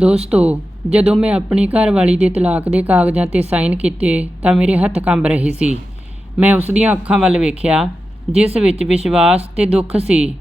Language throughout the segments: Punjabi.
ਦੋਸਤੋ, ਜਦੋਂ ਮੈਂ ਆਪਣੀ ਘਰਵਾਲੀ ਦੇ ਤਲਾਕ ਦੇ ਕਾਗਜ਼ਾਂ ਤੇ ਸਾਈਨ ਕੀਤੇ ਤਾਂ ਮੇਰੇ ਹੱਥ ਕੰਬ ਰਹੇ ਸੀ। ਮੈਂ ਉਸ ਦੀਆਂ ਅੱਖਾਂ ਵੱਲ ਵੇਖਿਆ, ਜਿਸ ਵਿੱਚ ਵਿਸ਼ਵਾਸ ਤੇ ਦੁੱਖ ਸੀ।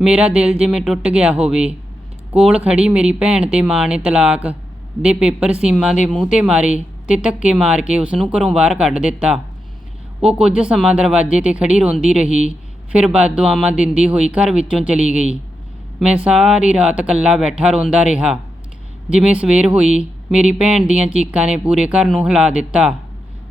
ਮੇਰਾ ਦਿਲ ਜਿਵੇਂ ਟੁੱਟ ਗਿਆ ਹੋਵੇ। ਕੋਲ ਖੜੀ ਮੇਰੀ ਭੈਣ ਤੇ ਮਾਂ ਨੇ ਤਲਾਕ ਦੇ ਪੇਪਰ ਸੀਮਾ ਦੇ ਮੂੰਹ ਤੇ ਮਾਰੇ ਤੇ ਧੱਕੇ ਮਾਰ ਕੇ ਉਸ ਨੂੰ ਘਰੋਂ ਬਾਹਰ ਕੱਢ ਦਿੱਤਾ। ਉਹ ਕੁਝ ਸਮਾਂ ਦਰਵਾਜ਼ੇ ਤੇ ਖੜੀ ਰੋਂਦੀ ਰਹੀ, ਫਿਰ ਬਦਦੁਆਵਾਂ ਦਿੰਦੀ ਹੋਈ ਘਰ ਵਿੱਚੋਂ ਚਲੀ ਗਈ। ਮੈਂ ਸਾਰੀ ਰਾਤ ਇਕੱਲਾ ਬੈਠਾ ਰੋਂਦਾ ਰਿਹਾ। ਜਿਵੇਂ ਸਵੇਰ ਹੋਈ, ਮੇਰੀ ਭੈਣ ਦੀਆਂ ਚੀਕਾਂ ਨੇ ਪੂਰੇ ਘਰ ਨੂੰ ਹਿਲਾ ਦਿੱਤਾ।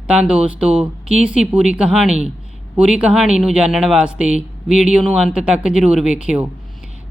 ਤਾਂ ਦੋਸਤੋ, ਕੀ ਸੀ ਪੂਰੀ ਕਹਾਣੀ? ਪੂਰੀ ਕਹਾਣੀ ਨੂੰ ਜਾਣਨ ਵਾਸਤੇ ਵੀਡੀਓ ਨੂੰ ਅੰਤ ਤੱਕ ਜ਼ਰੂਰ ਵੇਖਿਓ।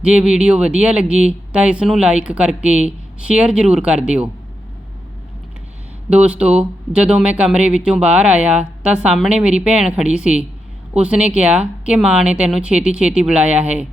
ਜੇ ਵੀਡੀਓ ਵਧੀਆ ਲੱਗੀ, ਤਾਂ ਇਸ ਨੂੰ ਲਾਈਕ ਕਰਕੇ ਸ਼ੇਅਰ ਜ਼ਰੂਰ ਕਰ ਦਿਓ। ਦੋਸਤੋ, ਜਦੋਂ ਮੈਂ ਕਮਰੇ ਵਿੱਚੋਂ ਬਾਹਰ ਆਇਆ, ਤਾਂ ਸਾਹਮਣੇ ਮੇਰੀ ਭੈਣ ਖੜੀ ਸੀ। ਉਸਨੇ ਕਿਹਾ ਕਿ ਮਾਂ ਨੇ ਤੈਨੂੰ ਛੇਤੀ ਛੇਤੀ ਬੁਲਾਇਆ ਹੈ।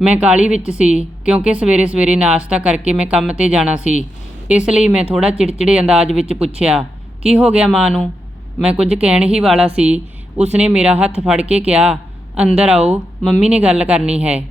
ਮੈਂ ਕਾਲੀ ਵਿੱਚ ਸੀ, ਕਿਉਂਕਿ ਸਵੇਰੇ ਸਵੇਰੇ ਨਾਸ਼ਤਾ ਕਰਕੇ ਮੈਂ ਕੰਮ ਤੇ ਜਾਣਾ ਸੀ। ਇਸ ਲਈ ਮੈਂ ਥੋੜਾ ਚਿੜਚਿੜੇ ਅੰਦਾਜ਼ ਵਿੱਚ ਪੁੱਛਿਆ, ਕੀ ਹੋ ਗਿਆ ਮਾਂ ਨੂੰ? ਮੈਂ ਕੁਝ ਕਹਿਣ ਹੀ ਵਾਲਾ ਸੀ। ਉਸਨੇ ਮੇਰਾ ਹੱਥ ਫੜ ਕੇ ਕਿਹਾ, ਅੰਦਰ ਆਓ, ਮੰਮੀ ਨੇ ਗੱਲ ਕਰਨੀ ਹੈ।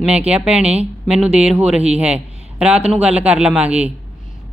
ਮੈਂ ਕਿਹਾ, ਭੈਣੇ, ਮੈਨੂੰ ਦੇਰ ਹੋ ਰਹੀ ਹੈ, ਰਾਤ ਨੂੰ ਗੱਲ ਕਰ ਲਵਾਂਗੇ।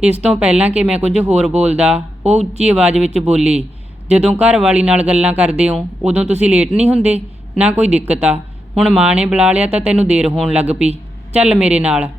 ਇਸ ਤੋਂ ਪਹਿਲਾਂ ਕਿ ਮੈਂ ਕੁਝ ਹੋਰ ਬੋਲਦਾ, ਉਹ ਉੱਚੀ ਆਵਾਜ਼ ਵਿੱਚ ਬੋਲੀ, ਜਦੋਂ ਘਰ ਵਾਲੀ ਨਾਲ ਗੱਲਾਂ ਕਰਦੇ ਹੋ, ਉਦੋਂ ਤੁਸੀਂ ਲੇਟ ਨਹੀਂ ਹੁੰਦੇ? ਨਾ ਕੋਈ ਦਿੱਕਤ ਆ। ਹੁਣ ਮਾਂ ਨੇ ਬੁਲਾ ਲਿਆ ਤਾਂ ਤੈਨੂੰ ਦੇਰ ਹੋਣ ਲੱਗ ਪਈ। ਚੱਲ ਮੇਰੇ ਨਾਲ।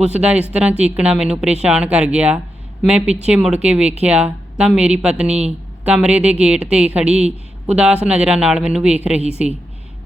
ਉਸ ਦਾ ਇਸ ਤਰ੍ਹਾਂ ਚੀਕਣਾ ਮੈਨੂੰ ਪਰੇਸ਼ਾਨ ਕਰ ਗਿਆ। ਮੈਂ ਪਿੱਛੇ ਮੁੜ ਕੇ ਵੇਖਿਆ ਤਾਂ ਮੇਰੀ ਪਤਨੀ ਕਮਰੇ ਦੇ ਗੇਟ ਤੇ ਖੜੀ ਉਦਾਸ ਨਜ਼ਰਾਂ ਨਾਲ ਮੈਨੂੰ ਵੇਖ ਰਹੀ ਸੀ।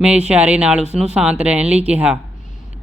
ਮੈਂ ਇਸ਼ਾਰੇ ਨਾਲ ਉਸ ਨੂੰ ਸ਼ਾਂਤ ਰਹਿਣ ਲਈ ਕਿਹਾ।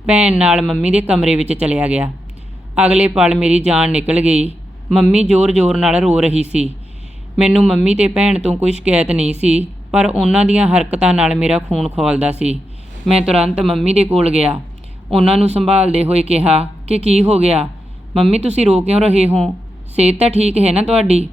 ਭੈਣ ਨਾਲ ਮੰਮੀ ਦੇ ਕਮਰੇ ਵਿੱਚ ਚਲਿਆ ਗਿਆ। ਅਗਲੇ ਪਲ ਮੇਰੀ ਜਾਨ ਨਿਕਲ ਗਈ। ਮੰਮੀ ਜ਼ੋਰ-ਜ਼ੋਰ ਨਾਲ ਰੋ ਰਹੀ ਸੀ। ਮੈਨੂੰ ਮੰਮੀ ਤੇ ਭੈਣ ਤੋਂ ਕੋਈ ਸ਼ਿਕਾਇਤ ਨਹੀਂ ਸੀ, ਪਰ ਉਹਨਾਂ ਦੀਆਂ ਹਰਕਤਾਂ ਨਾਲ ਮੇਰਾ ਖੂਨ ਖੋਲਦਾ ਸੀ। ਮੈਂ ਤੁਰੰਤ ਮੰਮੀ ਦੇ ਕੋਲ ਗਿਆ। ਉਹਨਾਂ ਨੂੰ ਸੰਭਾਲਦੇ ਹੋਏ ਕਿਹਾ, ਕਿ ਕੀ ਹੋ ਗਿਆ? ਮੰਮੀ, ਤੁਸੀਂ ਰੋ ਕਿਉਂ ਰਹੇ ਹੋ? ਸਿਹਤ ਤਾਂ ਠੀਕ ਹੈ ਨਾ ਤੁਹਾਡੀ?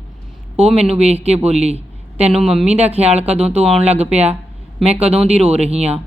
ਉਹ ਮੈਨੂੰ ਵੇਖ ਕੇ ਬੋਲੀ, ਤੈਨੂੰ ਮੰਮੀ ਦਾ ਖਿਆਲ ਕਦੋਂ ਤੋਂ ਆਉਣ ਲੱਗ ਪਿਆ? ਮੈਂ ਕਦੋਂ ਦੀ ਰੋ ਰਹੀ ਆ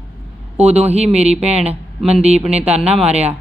ਉਦੋਂ ਹੀ ਮੇਰੀ ਭੈਣ ਮਨਦੀਪ ਨੇ ਤਾਨਾ ਮਾਰਿਆ,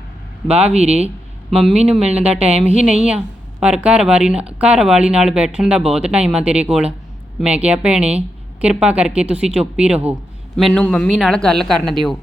ਵਾਹ ਵੀਰੇ, ਮੰਮੀ ਨੂੰ ਮਿਲਣ ਦਾ ਟਾਈਮ ਹੀ ਨਹੀਂ ਆ, ਪਰ ਘਰਵਾਰੀ ਘਰ ਵਾਲੀ ਨਾਲ ਬੈਠਣ ਦਾ ਬਹੁਤ ਟਾਈਮ ਆ ਤੇਰੇ ਕੋਲ। ਮੈਂ ਕਿਹਾ, ਭੈਣੇ, ਕਿਰਪਾ ਕਰਕੇ ਤੁਸੀਂ ਚੁੱਪ ਹੀ ਰਹੋ। ਮੈਨੂੰ ਮੰਮੀ ਨਾਲ ਗੱਲ ਕਰਨ ਦਿਓ।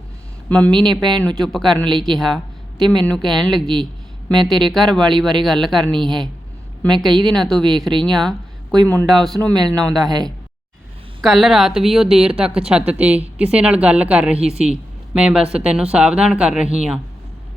ਮੰਮੀ ਨੇ ਭੈਣ ਨੂੰ ਚੁੱਪ ਕਰਨ ਲਈ ਕਿਹਾ ਤੇ ਮੈਨੂੰ ਕਹਿਣ ਲੱਗੀ, ਮੈਂ ਤੇਰੇ ਘਰ ਵਾਲੀ ਬਾਰੇ ਗੱਲ ਕਰਨੀ ਹੈ। ਮੈਂ ਕਈ ਦਿਨਾਂ ਤੋਂ ਵੇਖ ਰਹੀ ਹਾਂ, ਕੋਈ ਮੁੰਡਾ ਉਸ ਨੂੰ ਮਿਲਣ ਆਉਂਦਾ ਹੈ। ਕੱਲ ਰਾਤ ਵੀ ਉਹ ਦੇਰ ਤੱਕ ਛੱਤ ਤੇ ਕਿਸੇ ਨਾਲ ਗੱਲ ਕਰ ਰਹੀ ਸੀ। ਮੈਂ ਬਸ ਤੈਨੂੰ ਸਾਵਧਾਨ ਕਰ ਰਹੀ ਹਾਂ।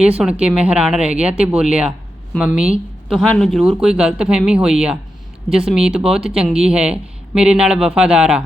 ਇਹ ਸੁਣ ਕੇ ਮੈਂ ਹੈਰਾਨ ਰਹਿ ਗਿਆ ਤੇ ਬੋਲਿਆ, ਮੰਮੀ, ਤੁਹਾਨੂੰ ਜ਼ਰੂਰ ਕੋਈ ਗਲਤਫਹਿਮੀ ਹੋਈ ਆ। ਜਸਮੀਤ ਬਹੁਤ ਚੰਗੀ ਹੈ, ਮੇਰੇ ਨਾਲ ਵਫਾਦਾਰ ਆ।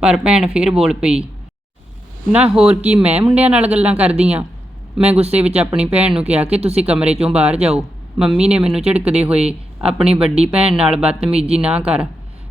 ਪਰ ਭੈਣ ਫਿਰ ਬੋਲ ਪਈ ਨਾ ਹੋਰ ਕੀ, ਮੈਂ ਮੁੰਡਿਆਂ ਨਾਲ ਗੱਲਾਂ ਕਰਦੀ ਆ ਮੈਂ ਗੁੱਸੇ ਵਿੱਚ ਆਪਣੀ ਭੈਣ ਨੂੰ ਕਿਹਾ ਕਿ ਤੁਸੀਂ ਕਮਰੇ ਚੋਂ ਬਾਹਰ ਜਾਓ। ਮੰਮੀ ਨੇ ਮੈਨੂੰ ਝਿੜਕਦੇ ਹੋਏ ਆਪਣੀ ਵੱਡੀ ਭੈਣ ਨਾਲ ਬਦਤਮੀਜ਼ੀ ਨਾ ਕਰ।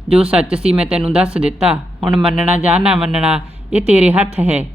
ਜੋ ਸੱਚ ਸੀ ਮੈਂ ਤੈਨੂੰ ਦੱਸ ਦਿੱਤਾ। ਹੁਣ ਮੰਨਣਾ ਜਾਂ ਨਾ ਮੰਨਣਾ, ਇਹ ਤੇਰੇ ਹੱਥ ਹੈ।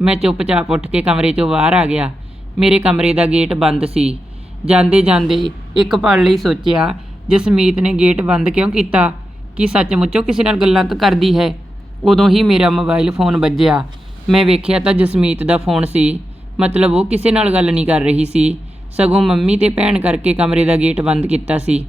ਮੈਂ ਚੁੱਪਚਾਪ ਉੱਠ ਕੇ ਕਮਰੇ ਚੋਂ ਬਾਹਰ ਆ ਗਿਆ। ਮੇਰੇ ਕਮਰੇ ਦਾ ਗੇਟ ਬੰਦ ਸੀ। ਜਾਂਦੇ ਜਾਂਦੇ ਇੱਕ ਪਲ ਲਈ ਸੋਚਿਆ, ਜਸਮੀਤ ਨੇ ਗੇਟ ਬੰਦ ਕਿਉਂ ਕੀਤਾ? ਕੀ ਸੱਚਮੁੱਚੋਂ ਕਿਸੇ ਨਾਲ ਗੱਲਾਂ ਤਾਂ ਕਰਦੀ ਹੈ? ਉਦੋਂ ਹੀ ਮੇਰਾ ਮੋਬਾਈਲ ਫੋਨ ਵੱਜਿਆ। ਮੈਂ ਵੇਖਿਆ ਤਾਂ ਜਸਮੀਤ ਦਾ ਫੋਨ ਸੀ। ਮਤਲਬ ਉਹ ਕਿਸੇ ਨਾਲ ਗੱਲ ਨਹੀਂ ਕਰ ਰਹੀ ਸੀ। ਸਗੋਂ ਮੰਮੀ ਤੇ ਭੈਣ ਕਰਕੇ ਕਮਰੇ ਦਾ ਗੇਟ ਬੰਦ ਕੀਤਾ ਸੀ।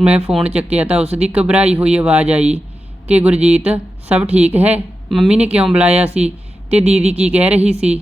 ਮੈਂ ਫੋਨ ਚੱਕਿਆ ਤਾਂ ਉਸ ਦੀ ਘਬਰਾਈ ਹੋਈ ਆਵਾਜ਼ ਆਈ ਕਿ ਗੁਰਜੀਤ, ਸਭ ਠੀਕ ਹੈ? ਮੰਮੀ ਨੇ ਕਿਉਂ ਬੁਲਾਇਆ ਸੀ ਤੇ ਦੀਦੀ ਕੀ ਕਹਿ ਰਹੀ ਸੀ?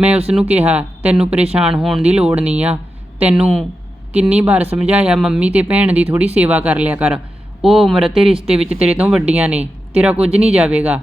ਮੈਂ ਉਸ ਨੂੰ ਕਿਹਾ, ਤੈਨੂੰ ਪਰੇਸ਼ਾਨ ਹੋਣ ਦੀ ਲੋੜ ਨਹੀਂ ਆ। ਤੈਨੂੰ ਕਿੰਨੀ ਵਾਰ ਸਮਝਾਇਆ ਮੰਮੀ ਤੇ ਭੈਣ ਦੀ ਥੋੜੀ ਸੇਵਾ ਕਰ ਲਿਆ ਕਰ। ਉਹ ਉਮਰ ਤੇ ਰਿਸ਼ਤੇ ਵਿੱਚ ਤੇਰੇ ਤੋਂ ਵੱਡੀਆਂ ਨੇ, ਤੇਰਾ ਕੁਝ ਨਹੀਂ ਜਾਵੇਗਾ।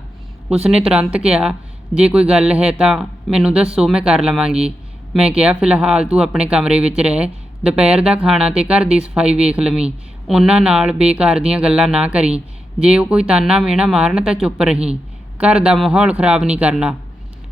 ਉਸਨੇ ਤੁਰੰਤ ਕਿਹਾ ਜੇ ਕੋਈ ਗੱਲ ਹੈ ਤਾਂ ਮੈਨੂੰ ਦੱਸੋ, ਮੈਂ ਕਰ ਲਵਾਂਗੀ। ਮੈਂ ਕਿਹਾ, ਫਿਲਹਾਲ ਤੂੰ ਆਪਣੇ ਕਮਰੇ ਵਿੱਚ ਰਹਿ। ਦੁਪਹਿਰ ਦਾ ਖਾਣਾ ਤੇ ਘਰ ਦੀ ਸਫ਼ਾਈ ਵੇਖ ਲਵੀਂ। ਉਹਨਾਂ ਨਾਲ ਬੇਕਾਰ ਦੀਆਂ ਗੱਲਾਂ ਨਾ ਕਰੀ। ਜੇ ਉਹ ਕੋਈ ਤਾਨਾ ਮੇਣਾ ਮਾਰਨ ਤਾਂ ਚੁੱਪ ਰਹੀਂ। ਘਰ ਦਾ ਮਾਹੌਲ ਖਰਾਬ ਨਹੀਂ ਕਰਨਾ।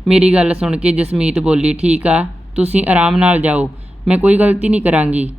ਮੇਰੀ ਗੱਲ ਸੁਣ ਕੇ ਜਸਮੀਤ ਬੋਲੀ, ਠੀਕ ਆ, ਤੁਸੀਂ ਆਰਾਮ ਨਾਲ ਜਾਓ। ਮੈਂ ਕੋਈ ਗਲਤੀ ਨਹੀਂ ਕਰਾਂਗੀ।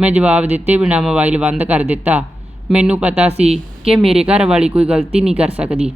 ਮੈਂ ਜਵਾਬ ਦਿੱਤੇ ਬਿਨਾ ਮੋਬਾਈਲ ਬੰਦ ਕਰ ਦਿੱਤਾ। ਮੈਨੂੰ ਪਤਾ ਸੀ ਕਿ ਮੇਰੇ ਘਰ ਵਾਲੀ ਕੋਈ ਗਲਤੀ ਨਹੀਂ ਕਰ ਸਕਦੀ।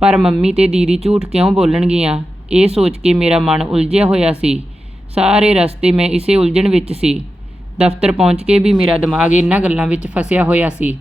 ਪਰ ਮੰਮੀ ਤੇ ਦੀਦੀ ਝੂਠ ਕਿਉਂ ਬੋਲਣਗੀਆਂ? ਇਹ ਸੋਚ ਕੇ ਮੇਰਾ ਮਨ ਉਲਝਿਆ ਹੋਇਆ ਸੀ। ਸਾਰੇ ਰਸਤੇ ਮੈਂ ਇਸੇ ਉਲਝਣ ਵਿੱਚ ਸੀ। ਦਫ਼ਤਰ ਪਹੁੰਚ ਕੇ ਵੀ ਮੇਰਾ ਦਿਮਾਗ ਇਹਨਾਂ ਗੱਲਾਂ ਵਿੱਚ ਫਸਿਆ ਹੋਇਆ ਸੀ।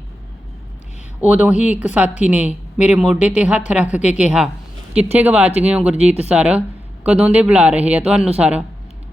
ਉਦੋਂ ਹੀ ਇੱਕ ਸਾਥੀ ਨੇ ਮੇਰੇ ਮੋਢੇ ਤੇ ਹੱਥ ਰੱਖ ਕੇ ਕਿਹਾ, ਕਿੱਥੇ ਗਵਾਚ ਗਏ ਹੋ ਗੁਰਜੀਤ ਸਰ? ਕਦੋਂ ਦੇ ਬੁਲਾ ਰਹੇ ਆ ਤੁਹਾਨੂੰ ਸਰ?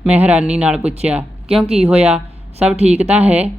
ਮੈਂ ਹੈਰਾਨੀ ਨਾਲ ਪੁੱਛਿਆ, ਕਿਉਂ ਕੀ ਹੋਇਆ? ਸਭ ਠੀਕ ਤਾਂ ਹੈ?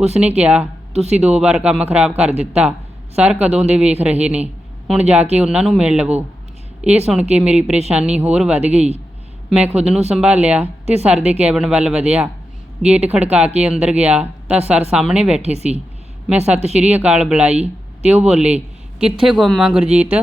ਉਸਨੇ ਕਿਹਾ, ਤੁਸੀਂ ਦੋ ਵਾਰ ਕੰਮ ਖਰਾਬ ਕਰ ਦਿੱਤਾ। ਸਰ ਕਦੋਂ ਦੇ ਵੇਖ ਰਹੇ ਨੇ? ਹੁਣ ਜਾ ਕੇ ਉਹਨਾਂ ਨੂੰ ਮਿਲ ਲਵੋ। ਇਹ ਸੁਣ ਕੇ ਮੇਰੀ ਪਰੇਸ਼ਾਨੀ ਹੋਰ ਵੱਧ ਗਈ। ਮੈਂ ਖੁਦ ਨੂੰ ਸੰਭਾਲਿਆ ਤੇ ਸਰ ਦੇ ਕੈਬਨ ਵੱਲ ਵਧਿਆ। ਗੇਟ ਖੜਕਾ ਕੇ ਅੰਦਰ ਗਿਆ ਤਾਂ ਸਰ ਸਾਹਮਣੇ ਬੈਠੇ ਸੀ। ਮੈਂ ਸਤਿ ਸ਼੍ਰੀ ਅਕਾਲ ਬੁਲਾਈ ਤੇ ਉਹ ਬੋਲੇ, ਕਿੱਥੇ ਗੁੰਮ ਗੁਰਜੀਤ?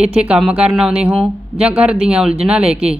ਇੱਥੇ ਕੰਮ ਕਰਨ ਆਉਂਦੇ ਹੋ ਜਾਂ ਘਰ ਦੀਆਂ ਉਲਝਣਾਂ ਲੈ ਕੇ?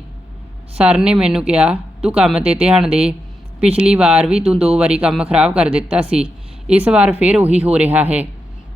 ਸਰ ਨੇ ਮੈਨੂੰ ਕਿਹਾ, ਤੂੰ ਕੰਮ ਤੇ ਧਿਆਨ ਦੇ। ਪਿਛਲੀ ਵਾਰ ਵੀ ਤੂੰ ਦੋ ਵਾਰੀ ਕੰਮ ਖਰਾਬ ਕਰ ਦਿੱਤਾ ਸੀ। ਇਸ ਵਾਰ ਫਿਰ ਉਹੀ ਹੋ ਰਿਹਾ ਹੈ।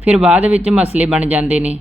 ਫਿਰ ਬਾਅਦ ਵਿੱਚ ਮਸਲੇ ਬਣ ਜਾਂਦੇ ਨੇ।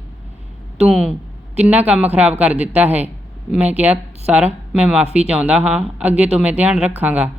ਤੂੰ ਕਿੰਨਾ ਕੰਮ ਖਰਾਬ ਕਰ ਦਿੱਤਾ ਹੈ? ਮੈਂ ਕਿਹਾ, ਸਰ, ਮੈਂ ਮਾਫੀ ਚਾਹੁੰਦਾ ਹਾਂ, ਅੱਗੇ ਤੋਂ ਮੈਂ ਧਿਆਨ ਰੱਖਾਂਗਾ।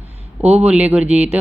ਉਹ ਬੋਲੇ, ਗੁਰਜੀਤ,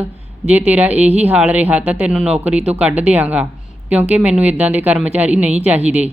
ਜੇ ਤੇਰਾ ਇਹੀ ਹਾਲ ਰਿਹਾ ਤਾਂ ਤੈਨੂੰ ਨੌਕਰੀ ਤੋਂ ਕੱਢ ਦਿਆਂਗਾ, ਕਿਉਂਕਿ ਮੈਨੂੰ ਇਦਾਂ ਦੇ ਕਰਮਚਾਰੀ ਨਹੀਂ ਚਾਹੀਦੇ।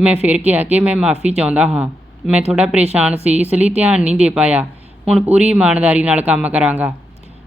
ਮੈਂ ਫਿਰ ਕਿਹਾ ਕਿ ਮੈਂ ਮਾਫੀ ਚਾਹੁੰਦਾ ਹਾਂ। ਮੈਂ ਥੋੜਾ ਪਰੇਸ਼ਾਨ ਸੀ, ਇਸ ਲਈ ਧਿਆਨ ਨਹੀਂ ਦੇ ਪਾਇਆ। ਹੁਣ ਪੂਰੀ ਇਮਾਨਦਾਰੀ ਨਾਲ ਕੰਮ ਕਰਾਂਗਾ।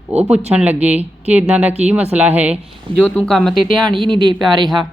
ਉਹ ਪੁੱਛਣ ਲੱਗੇ ਕਿ ਇਦਾਂ ਦਾ ਕੀ ਮਸਲਾ ਹੈ ਜੋ ਤੂੰ ਕੰਮ ਤੇ ਧਿਆਨ ਹੀ ਨਹੀਂ ਦੇ ਪਾ ਰਿਹਾ?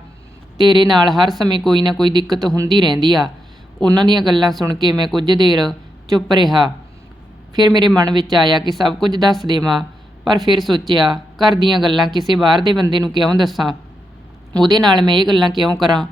ਤੇਰੇ ਨਾਲ ਹਰ ਸਮੇਂ ਕੋਈ ਨਾ ਕੋਈ ਦਿੱਕਤ ਹੁੰਦੀ ਰਹਿੰਦੀ ਆ। ਉਹਨਾਂ ਦੀਆਂ ਗੱਲਾਂ ਸੁਣ ਕੇ ਮੈਂ ਕੁਝ ਦੇਰ ਚੁੱਪ ਰਿਹਾ। ਫਿਰ ਮੇਰੇ ਮਨ ਵਿੱਚ ਆਇਆ ਕਿ ਸਭ ਕੁਝ ਦੱਸ ਦੇਵਾਂ, ਪਰ ਫਿਰ ਸੋਚਿਆ, ਘਰ ਦੀਆਂ ਗੱਲਾਂ ਕਿਸੇ ਬਾਹਰ ਦੇ ਬੰਦੇ ਨੂੰ ਕਿਉਂ ਦੱਸਾਂ? ਉਹਦੇ ਨਾਲ ਮੈਂ ਇਹ ਗੱਲਾਂ ਕਿਉਂ ਕਰਾਂ?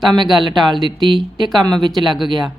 ਤਾਂ ਮੈਂ ਗੱਲ ਟਾਲ ਦਿੱਤੀ ਤੇ ਕੰਮ ਵਿੱਚ ਲੱਗ ਗਿਆ।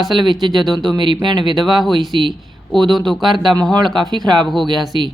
ਅਸਲ ਵਿੱਚ ਜਦੋਂ ਤੋਂ ਮੇਰੀ ਭੈਣ ਵਿਧਵਾ ਹੋਈ ਸੀ, ਉਦੋਂ ਤੋਂ ਘਰ ਦਾ ਮਾਹੌਲ ਕਾਫੀ ਖਰਾਬ ਹੋ ਗਿਆ ਸੀ।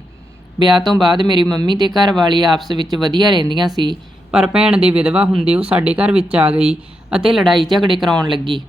ਵਿਆਹ ਤੋਂ ਬਾਅਦ ਮੇਰੀ ਮੰਮੀ ਤੇ ਘਰ ਵਾਲੀ ਆਪਸ ਵਿੱਚ ਵਧੀਆ ਰਹਿੰਦੀਆਂ ਸੀ ਪਰ ਭੈਣ ਦੇ ਵਿਧਵਾ ਹੁੰਦੇ ਉਹ ਸਾਡੇ ਘਰ ਵਿੱਚ ਆ ਗਈ ਅਤੇ ਲੜਾਈ ਝਗੜੇ ਕਰਾਉਣ ਲੱਗੀ।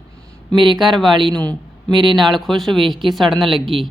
ਮੇਰੇ ਘਰ ਵਾਲੀ ਨੂੰ ਮੇਰੇ ਨਾਲ ਖੁਸ਼ ਵੇਖ ਕੇ ਸੜਨ ਲੱਗੀ।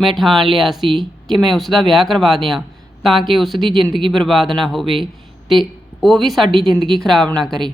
ਮੈਂ ਠਾਣ ਲਿਆ ਸੀ ਕਿ ਮੈਂ ਉਸ ਦਾ ਵਿਆਹ ਕਰਵਾ ਦਿਆਂ ਤਾਂ ਕਿ ਉਸ ਦੀ ਜ਼ਿੰਦਗੀ ਬਰਬਾਦ ਨਾ ਹੋਵੇ ਤੇ ਉਹ ਵੀ ਸਾਡੀ ਜ਼ਿੰਦਗੀ ਖਰਾਬ ਨਾ ਕਰੇ।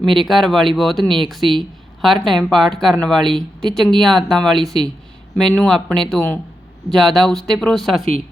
ਮੇਰੇ ਘਰ ਵਾਲੀ ਬਹੁਤ ਨੇਕ ਸੀ, ਹਰ ਟਾਈਮ ਪਾਠ ਕਰਨ ਵਾਲੀ ਤੇ ਚੰਗੀਆਂ ਆਦਤਾਂ ਵਾਲੀ ਸੀ। ਮੈਨੂੰ ਆਪਣੇ ਤੋਂ ਜ਼ਿਆਦਾ ਉਸ ਤੇ ਭਰੋਸਾ ਸੀ।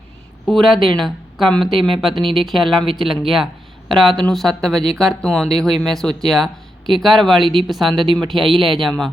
ਪੂਰਾ ਦਿਨ ਕੰਮ ਤੇ ਮੈਂ ਪਤਨੀ ਦੇ ਖਿਆਲਾਂ ਵਿੱਚ ਲੰਘਿਆ ਰਾਤ ਨੂੰ 7 ਵਜੇ ਘਰ ਤੋਂ ਆਉਂਦੇ ਹੋਏ ਮੈਂ ਸੋਚਿਆ ਕਿ ਘਰ ਵਾਲੀ ਦੀ ਪਸੰਦ ਦੀ ਮਠਿਆਈ ਲੈ ਜਾਵਾਂ।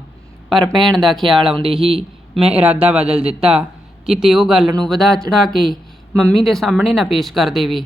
ਪਰ ਭੈਣ ਦਾ ਖਿਆਲ ਆਉਂਦੇ ਹੀ ਮੈਂ ਇਰਾਦਾ ਬਦਲ ਦਿੱਤਾ ਕਿਤੇ ਉਹ ਗੱਲ ਨੂੰ ਵਧਾ ਚੜਾ ਕੇ ਮੰਮੀ ਦੇ ਸਾਹਮਣੇ ਨਾ ਪੇਸ਼ ਕਰ ਦੇਵੇ।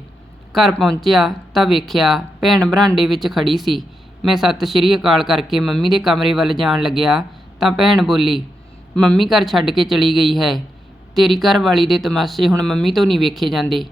ਘਰ ਪਹੁੰਚਿਆ ਤਾਂ ਵੇਖਿਆ ਭੈਣ ਬਰਾਂਡੇ ਵਿੱਚ ਖੜੀ ਸੀ। ਮੈਂ ਸਤਿ ਸ਼੍ਰੀ ਅਕਾਲ ਕਰਕੇ ਮੰਮੀ ਦੇ ਕਮਰੇ ਵੱਲ ਜਾਣ ਲੱਗਿਆ ਤਾਂ ਭੈਣ ਬੋਲੀ, ਮੰਮੀ ਘਰ ਛੱਡ ਕੇ ਚਲੀ ਗਈ ਹੈ। ਤੇਰੀ ਘਰ ਵਾਲੀ ਦੇ ਤਮਾਸ਼ੇ ਹੁਣ ਮੰਮੀ ਤੋਂ ਨਹੀਂ ਵੇਖੇ ਜਾਂਦੇ।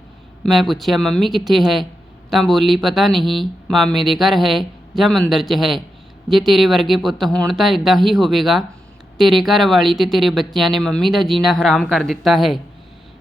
ਮੈਂ ਪੁੱਛਿਆ, ਮੰਮੀ ਕਿੱਥੇ ਹੈ? ਤਾਂ ਬੋਲੀ, ਪਤਾ ਨਹੀਂ, ਮਾਮੇ ਦੇ ਘਰ ਹੈ ਜਾਂ ਮੰਦਰ 'ਚ ਹੈ। ਜੇ ਤੇਰੇ ਵਰਗੇ ਪੁੱਤ ਹੋਣ ਤਾਂ ਇਦਾਂ ਹੀ ਹੋਵੇਗਾ। ਤੇਰੇ ਘਰ ਵਾਲੀ ਤੇ ਤੇਰੇ ਬੱਚਿਆਂ ਨੇ ਮੰਮੀ ਦਾ ਜੀਣਾ ਹਰਾਮ ਕਰ ਦਿੱਤਾ ਹੈ।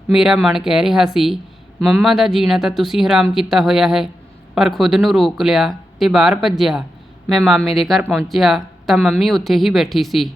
ਮੇਰਾ ਮਨ ਕਹਿ ਰਿਹਾ ਸੀ, ਮੰਮਾ ਦਾ ਜੀਣਾ ਤਾਂ ਤੁਸੀਂ ਹਰਾਮ ਕੀਤਾ ਹੋਇਆ ਹੈ, ਪਰ ਖੁਦ ਨੂੰ ਰੋਕ ਲਿਆ ਤੇ ਬਾਹਰ ਭੱਜਿਆ। ਮੈਂ ਮਾਮੇ ਦੇ ਘਰ ਪਹੁੰਚਿਆ ਤਾਂ ਮੰਮੀ ਉੱਥੇ ਹੀ ਬੈਠੀ ਸੀ।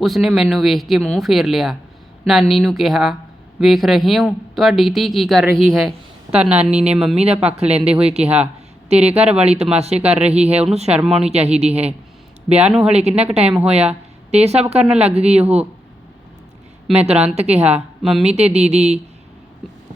ਉਸਨੇ ਮੈਨੂੰ ਵੇਖ ਕੇ ਮੂੰਹ ਫੇਰ ਲਿਆ। ਨਾਨੀ ਨੂੰ ਕਿਹਾ, ਵੇਖ ਰਹੇ ਹੋ ਤੁਹਾਡੀ ਧੀ ਕੀ ਕਰ ਰਹੀ ਹੈ? ਤਾਂ ਨਾਨੀ ਨੇ ਮੰਮੀ ਦਾ ਪੱਖ ਲੈਂਦੇ ਹੋਏ ਕਿਹਾ, ਤੇਰੇ ਘਰ ਵਾਲੀ ਤਮਾਸ਼ੇ ਕਰ ਰਹੀ ਹੈ, ਉਹਨੂੰ ਸ਼ਰਮ ਆਉਣੀ ਚਾਹੀਦੀ ਹੈ। ਵਿਆਹ ਨੂੰ ਹਲੇ ਕਿੰਨਾ ਕੁ ਟਾਈਮ ਹੋਇਆ ਤੇ ਇਹ ਸਭ ਕਰਨ ਲੱਗ ਗਈ ਉਹ? ਮੈਂ ਤੁਰੰਤ ਕਿਹਾ, ਮੰਮੀ ਤੇ ਦੀਦੀ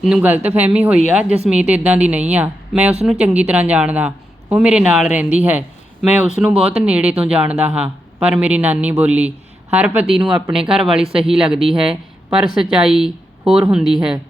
ਨੂੰ ਗਲਤਫਹਿਮੀ ਹੋਈ ਆ, ਜਸਮੀਤ ਇਦਾਂ ਦੀ ਨਹੀਂ ਆ। ਮੈਂ ਉਸ ਨੂੰ ਚੰਗੀ ਤਰ੍ਹਾਂ ਜਾਣਦਾ, ਉਹ ਮੇਰੇ ਨਾਲ ਰਹਿੰਦੀ ਹੈ। ਮੈਂ ਉਸ ਨੂੰ ਬਹੁਤ ਨੇੜੇ ਤੋਂ ਜਾਣਦਾ ਹਾਂ। ਪਰ ਮੇਰੀ ਨਾਨੀ ਬੋਲੀ, ਹਰ ਪਤੀ ਨੂੰ ਆਪਣੇ ਘਰ ਵਾਲੀ ਸਹੀ ਲੱਗਦੀ ਹੈ, ਪਰ ਸਚਾਈ ਹੋਰ ਹੁੰਦੀ ਹੈ।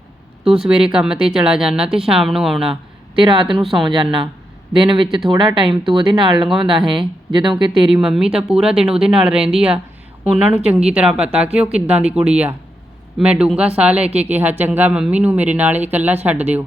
ਤੂੰ ਸਵੇਰੇ ਕੰਮ ਤੇ ਚਲਾ ਜਾਣਾ ਤੇ ਸ਼ਾਮ ਨੂੰ ਆਉਣਾ ਤੇ ਰਾਤ ਨੂੰ ਸੌਂ ਜਾਣਾ ਦਿਨ ਵਿੱਚ ਥੋੜਾ ਟਾਈਮ ਤੂੰ ਉਹਦੇ ਨਾਲ ਲੰਘਾਉਂਦਾ ਹੈ। ਜਦੋਂ ਕਿ ਤੇਰੀ ਮੰਮੀ ਤਾਂ ਪੂਰਾ ਦਿਨ ਉਹਦੇ ਨਾਲ ਰਹਿੰਦੀ ਆ। ਉਹਨਾਂ ਨੂੰ ਚੰਗੀ ਤਰ੍ਹਾਂ ਪਤਾ ਕਿ ਉਹ ਕਿੱਦਾਂ ਦੀ ਕੁੜੀ ਆ। ਮੈਂ ਡੂੰਘਾ ਸਾਹ ਲੈ ਕੇ ਕਿਹਾ, ਚੰਗਾ ਮੰਮੀ ਨੂੰ ਮੇਰੇ ਨਾਲ ਇਕੱਲਾ ਛੱਡ ਦਿਓ।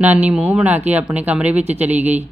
ਨਾਨੀ ਮੂੰਹ ਬਣਾ ਕੇ ਆਪਣੇ ਕਮਰੇ ਵਿੱਚ ਚਲੀ ਗਈ।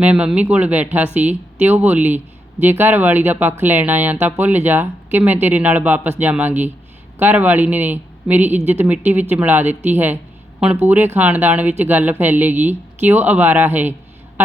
ਮੈਂ ਮੰਮੀ ਕੋਲ ਬੈਠਾ ਸੀ ਤੇ ਉਹ ਬੋਲੀ, ਜੇ ਘਰ ਵਾਲੀ ਦਾ ਪੱਖ ਲੈਣ ਆਇਆ ਤਾਂ ਭੁੱਲ ਜਾ ਕਿ ਮੈਂ ਤੇਰੇ ਨਾਲ ਵਾਪਸ ਜਾਵਾਂਗੀ। ਘਰ ਵਾਲੀ ਨੇ ਮੇਰੀ ਇੱਜ਼ਤ ਮਿੱਟੀ ਵਿੱਚ ਮਿਲਾ ਦਿੱਤੀ ਹੈ। ਹੁਣ ਪੂਰੇ ਖਾਨਦਾਨ ਵਿੱਚ ਗੱਲ ਫੈਲੇਗੀ ਕਿ ਉਹ ਅਵਾਰਾ ਹੈ।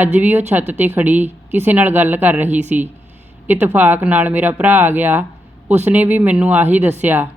ਅੱਜ ਵੀ ਉਹ ਛੱਤ ਤੇ ਖੜੀ ਕਿਸੇ ਨਾਲ ਗੱਲ ਕਰ ਰਹੀ ਸੀ। ਇਤਫਾਕ ਨਾਲ ਮੇਰਾ ਭਰਾ ਆ ਗਿਆ। ਉਸਨੇ ਵੀ ਮੈਨੂੰ ਆਹੀ ਦੱਸਿਆ,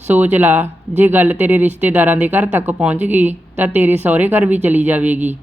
ਸੋਚ ਲਾ, ਜੇ ਗੱਲ ਤੇਰੇ ਰਿਸ਼ਤੇਦਾਰਾਂ ਦੇ ਘਰ ਤੱਕ ਪਹੁੰਚ ਗਈ ਤਾਂ ਤੇਰੇ ਸਹੁਰੇ ਘਰ ਵੀ ਚਲੀ ਜਾਵੇਗੀ।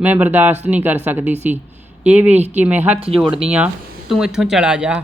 ਮੈਂ ਬਰਦਾਸ਼ਤ ਨਹੀਂ ਕਰ ਸਕਦੀ ਸੀ। ਇਹ ਵੇਖ ਕੇ ਮੈਂ ਹੱਥ ਜੋੜਦੀ ਆ ਤੂੰ ਇੱਥੋਂ ਚਲਾ ਜਾ।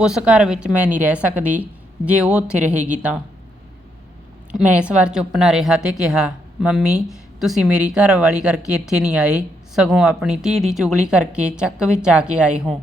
ਉਸ ਘਰ ਵਿੱਚ ਮੈਂ ਨਹੀਂ ਰਹਿ ਸਕਦੀ। ਜੇ ਉਹ ਉੱਥੇ ਰਹੇਗੀ ਤਾਂ। ਮੈਂ ਇਸ ਵਾਰ ਚੁੱਪ ਨਾ ਰਿਹਾ ਤੇ ਕਿਹਾ ਮੰਮੀ, ਤੁਸੀਂ ਮੇਰੀ ਘਰਵਾਲੀ ਕਰਕੇ ਇੱਥੇ ਨਹੀਂ ਆਏ। ਸਗੋਂ ਆਪਣੀ ਧੀ ਦੀ ਚੁਗਲੀ ਕਰਕੇ ਚੱਕ ਵਿੱਚ ਆ ਕੇ ਆਏ ਹੋ।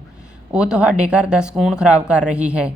ਉਹ ਤੁਹਾਡੇ ਘਰ ਦਾ ਸਕੂਨ ਖਰਾਬ ਕਰ ਰਹੀ ਹੈ।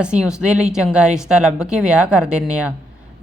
ਅਸੀਂ ਉਸ ਦੇ ਲਈ ਚੰਗਾ ਰਿਸ਼ਤਾ ਲੱਭ ਕੇ ਵਿਆਹ ਕਰ ਦਿੰਨੇ ਆ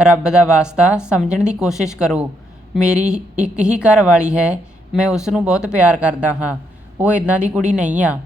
ਰੱਬ ਦਾ ਵਾਸਤਾ ਸਮਝਣ ਦੀ ਕੋਸ਼ਿਸ਼ ਕਰੋ। ਮੇਰੀ ਇੱਕ ਹੀ ਘਰ ਵਾਲੀ ਹੈ। ਮੈਂ ਉਸ ਨੂੰ ਬਹੁਤ ਪਿਆਰ ਕਰਦਾ ਹਾਂ। ਉਹ ਇਦਾਂ ਦੀ ਕੁੜੀ ਨਹੀਂ ਆ।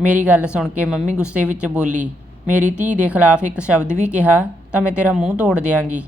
ਮੇਰੀ ਗੱਲ ਸੁਣ ਕੇ ਮੰਮੀ ਗੁੱਸੇ ਵਿੱਚ ਬੋਲੀ, ਮੇਰੀ ਧੀ ਦੇ ਖਿਲਾਫ ਇੱਕ ਸ਼ਬਦ ਵੀ ਕਿਹਾ ਤਾਂ ਮੈਂ ਤੇਰਾ ਮੂੰਹ ਤੋੜ ਦਿਆਂਗੀ।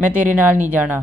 ਮੈਂ ਤੇਰੇ ਨਾਲ ਨਹੀਂ ਜਾਣਾ।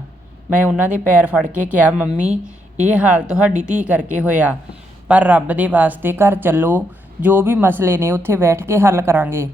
ਮੈਂ ਉਹਨਾਂ ਦੇ ਪੈਰ ਫੜ ਕੇ ਕਿਹਾ, ਮੰਮੀ, ਇਹ ਹਾਲ ਤੁਹਾਡੀ ਧੀ ਕਰਕੇ ਹੋਇਆ। ਪਰ ਰੱਬ ਦੇ ਵਾਸਤੇ ਘਰ ਚੱਲੋ। ਜੋ ਵੀ ਮਸਲੇ ਨੇ, ਉੱਥੇ ਬੈਠ ਕੇ ਹੱਲ ਕਰਾਂਗੇ।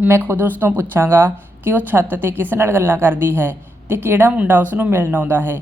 ਮੈਂ ਖੁਦ ਉਸ ਤੋਂ ਪੁੱਛਾਂਗਾ ਕਿ ਉਹ ਛੱਤ ਤੇ ਕਿਸ ਨਾਲ ਗੱਲਾਂ ਕਰਦੀ ਹੈ ਤੇ ਕਿਹੜਾ ਮੁੰਡਾ ਉਸ ਨੂੰ ਮਿਲਣ ਆਉਂਦਾ ਹੈ।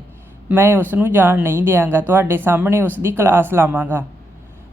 ਮੈਂ ਉਸ ਨੂੰ ਜਾਣ ਨਹੀਂ ਦਿਆਂਗਾ। ਤੁਹਾਡੇ ਸਾਹਮਣੇ ਉਸ ਦੀ ਕਲਾਸ ਲਾਵਾਂਗਾ।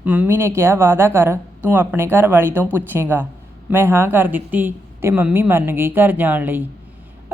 ਮੰਮੀ ਨੇ ਕਿਹਾ, ਵਾਅਦਾ ਕਰ, ਤੂੰ ਆਪਣੇ ਘਰ ਵਾਲੀ ਤੋਂ ਪੁੱਛੇਗਾ। ਮੈਂ ਹਾਂ ਕਰ ਦਿੱਤੀ ਤੇ ਮੰਮੀ ਮੰਨ ਗਈ ਘਰ ਜਾਣ ਲਈ।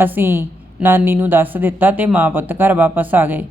ਅਸੀਂ ਨਾਨੀ ਨੂੰ ਦੱਸ ਦਿੱਤਾ ਤੇ ਮਾਂ ਪੁੱਤ ਘਰ ਵਾਪਸ ਆ ਗਏ।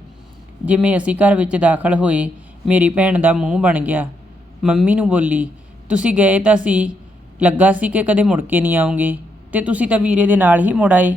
ਜਿਵੇਂ ਅਸੀਂ ਘਰ ਵਿੱਚ ਦਾਖਲ ਹੋਏ, ਮੇਰੀ ਭੈਣ ਦਾ ਮੂੰਹ ਬਣ ਗਿਆ। ਮੰਮੀ ਨੂੰ ਬੋਲੀ, ਤੁਸੀਂ ਗਏ ਤਾਂ ਸੀ, ਲੱਗਾ ਸੀ ਕਿ ਕਦੇ ਮੁੜ ਕੇ ਨਹੀਂ ਆਉਂਗੇ? ਤੇ ਤੁਸੀਂ ਤਾਂ ਵੀਰੇ ਦੇ ਨਾਲ ਹੀ ਮੁੜ ਆਏ।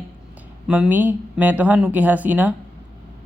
ਮੰਮੀ, ਮੈਂ ਤੁਹਾਨੂੰ ਕਿਹਾ ਸੀ ਨਾ,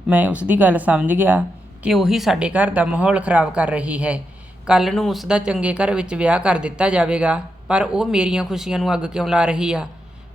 ਮੈਂ ਉਸ ਦੀ ਗੱਲ ਸਮਝ ਗਿਆ ਕਿ ਉਹੀ ਸਾਡੇ ਘਰ ਦਾ ਮਾਹੌਲ ਖਰਾਬ ਕਰ ਰਹੀ ਹੈ। ਕੱਲ ਨੂੰ ਉਸ ਦਾ ਚੰਗੇ ਘਰ ਵਿੱਚ ਵਿਆਹ ਕਰ ਦਿੱਤਾ ਜਾਵੇਗਾ, ਪਰ ਉਹ ਮੇਰੀਆਂ ਖੁਸ਼ੀਆਂ ਨੂੰ ਅੱਗ ਕਿਉਂ ਲਾ ਰਹੀ ਆ?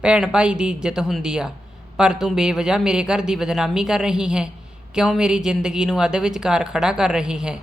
ਭੈਣ ਭਾਈ ਦੀ ਇੱਜ਼ਤ ਹੁੰਦੀ ਆ। ਪਰ ਤੂੰ ਬੇਵਜ੍ਹਾ ਮੇਰੇ ਘਰ ਦੀ ਬਦਨਾਮੀ ਕਰ ਰਹੀ ਹੈ। ਕਿਉਂ ਮੇਰੀ ਜ਼ਿੰਦਗੀ ਨੂੰ ਅੱਧ ਵਿਚਕਾਰ ਖੜਾ ਕਰ ਰਹੀ ਹੈ?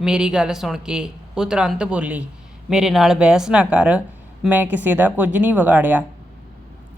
ਮੇਰੀ ਗੱਲ ਸੁਣ ਕੇ ਉਹ ਤੁਰੰਤ ਬੋਲੀ, ਮੇਰੇ ਨਾਲ ਬਹਿਸ ਨਾ ਕਰ, ਮੈਂ ਕਿਸੇ ਦਾ ਕੁਝ ਨਹੀਂ ਵਿਗਾੜਿਆ।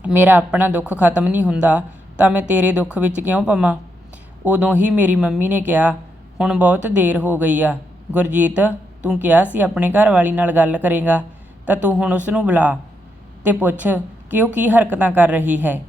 ਮੇਰਾ ਆਪਣਾ ਦੁੱਖ ਖਤਮ ਨਹੀਂ ਹੁੰਦਾ, ਤਾਂ ਮੈਂ ਤੇਰੇ ਦੁੱਖ ਵਿੱਚ ਕਿਉਂ ਪਵਾਂ? ਉਦੋਂ ਹੀ ਮੇਰੀ ਮੰਮੀ ਨੇ ਕਿਹਾ, ਹੁਣ ਬਹੁਤ ਦੇਰ ਹੋ ਗਈ ਆ। ਗੁਰਜੀਤ, ਤੂੰ ਕਿਹਾ ਸੀ ਆਪਣੇ ਘਰ ਵਾਲੀ ਨਾਲ ਗੱਲ ਕਰੇਗਾ, ਤਾਂ ਤੂੰ ਹੁਣ ਉਸ ਨੂੰ ਬੁਲਾ ਤੇ ਪੁੱਛ ਕਿ ਉਹ ਕੀ ਹਰਕਤਾਂ ਕਰ ਰਹੀ ਹੈ?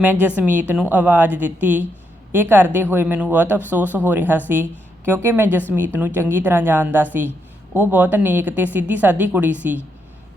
ਮੈਂ ਜਸਮੀਤ ਨੂੰ ਆਵਾਜ਼ ਦਿੱਤੀ। ਇਹ ਕਰਦੇ ਹੋਏ ਮੈਨੂੰ ਬਹੁਤ ਅਫਸੋਸ ਹੋ ਰਿਹਾ ਸੀ, ਕਿਉਂਕਿ ਮੈਂ ਜਸਮੀਤ ਨੂੰ ਚੰਗੀ ਤਰ੍ਹਾਂ ਜਾਣਦਾ ਸੀ। ਉਹ ਬਹੁਤ ਨੇਕ ਤੇ ਸਿੱਧੀ ਸਾਦੀ ਕੁੜੀ ਸੀ।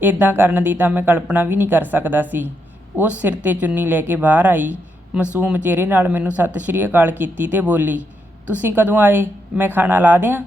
ਇਦਾਂ ਕਰਨ ਦੀ ਤਾਂ ਮੈਂ ਕਲਪਨਾ ਵੀ ਨਹੀਂ ਕਰ ਸਕਦਾ ਸੀ। ਉਹ ਸਿਰ ਤੇ ਚੁੰਨੀ ਲੈ ਕੇ ਬਾਹਰ ਆਈ। ਮਾਸੂਮ ਚਿਹਰੇ ਨਾਲ ਮੈਨੂੰ ਸਤਿ ਸ਼੍ਰੀ ਅਕਾਲ ਕੀਤੀ ਤੇ ਬੋਲੀ, ਤੁਸੀਂ ਕਦੋਂ ਆਏ? ਮੈਂ ਖਾਣਾ ਲਾ ਦਿਆਂ?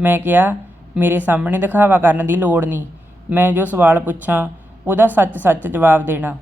ਮੈਂ ਕਿਹਾ, ਮੇਰੇ ਸਾਹਮਣੇ ਦਿਖਾਵਾ ਕਰਨ ਦੀ ਲੋੜ ਨਹੀਂ। ਮੈਂ ਜੋ ਸਵਾਲ ਪੁੱਛਾਂ, ਉਹਦਾ ਸੱਚ-ਸੱਚ ਜਵਾਬ ਦੇਣਾ।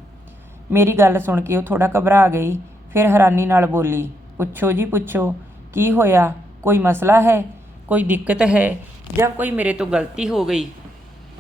ਮੇਰੀ ਗੱਲ ਸੁਣ ਕੇ ਉਹ ਥੋੜਾ ਘਬਰਾ ਗਈ, ਫਿਰ ਹੈਰਾਨੀ ਨਾਲ ਬੋਲੀ, ਪੁੱਛੋ ਜੀ, ਪੁੱਛੋ, ਕੀ ਹੋਇਆ? ਕੋਈ ਮਸਲਾ ਹੈ? ਕੋਈ ਦਿੱਕਤ ਹੈ? ਜਾਂ ਕੋਈ ਮੇਰੇ ਤੋਂ ਗਲਤੀ ਹੋ ਗਈ?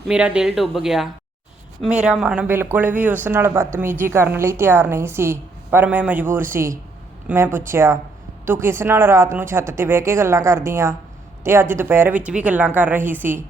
ਮੇਰਾ ਦਿਲ ਡੁੱਬ ਗਿਆ। ਮੇਰਾ ਮਨ ਬਿਲਕੁਲ ਵੀ ਉਸ ਨਾਲ ਬਦਤਮੀਜ਼ੀ ਕਰਨ ਲਈ ਤਿਆਰ ਨਹੀਂ ਸੀ, ਪਰ ਮੈਂ ਮਜਬੂਰ ਸੀ। ਮੈਂ ਪੁੱਛਿਆ, ਤੂੰ ਕਿਸ ਨਾਲ ਰਾਤ ਨੂੰ ਛੱਤ ਤੇ ਬਹਿ ਕੇ ਗੱਲਾਂ ਕਰਦੀ ਕਰਦੀਆਂ? ਤੇ ਅੱਜ ਦੁਪਹਿਰ ਵਿੱਚ ਵੀ ਗੱਲਾਂ ਕਰ ਰਹੀ ਸੀ?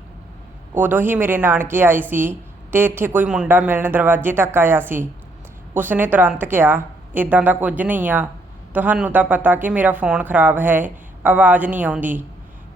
ਉਦੋਂ ਹੀ ਮੇਰੇ ਨਾਨਕੇ ਆਏ ਸੀ ਤੇ ਇੱਥੇ ਕੋਈ ਮੁੰਡਾ ਮਿਲਣ ਦਰਵਾਜ਼ੇ ਤੱਕ ਆਇਆ ਸੀ। ਉਸਨੇ ਤੁਰੰਤ ਕਿਹਾ ਇੱਦਾਂ ਦਾ ਕੁਝ ਨਹੀਂ ਆ। ਤੁਹਾਨੂੰ ਤਾਂ ਪਤਾ ਕਿ ਮੇਰਾ ਫੋਨ ਖਰਾਬ ਹੈ, ਆਵਾਜ਼ ਨਹੀਂ ਆਉਂਦੀ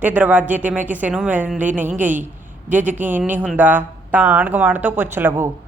ਤੇ ਦਰਵਾਜ਼ੇ ਤੇ ਮੈਂ ਕਿਸੇ ਨੂੰ ਮਿਲਣ ਲਈ ਨਹੀਂ ਗਈ। ਜੇ ਯਕੀਨ ਨਹੀਂ ਹੁੰਦਾ ਤਾਂ ਆਂਢ ਗੁਆਂਢ ਤੋਂ ਪੁੱਛ ਲਵੋ।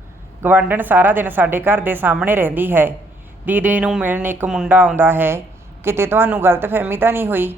ਗੁਆਂਢਣ ਸਾਰਾ ਦਿਨ ਸਾਡੇ ਘਰ ਦੇ ਸਾਹਮਣੇ ਰਹਿੰਦੀ ਹੈ। ਦੀਦੀ ਨੂੰ ਮਿਲਣ ਇੱਕ ਮੁੰਡਾ ਆਉਂਦਾ ਹੈ। ਕਿਤੇ ਤੁਹਾਨੂੰ ਗਲਤਫਹਿਮੀ ਤਾਂ ਨਹੀਂ ਹੋਈ?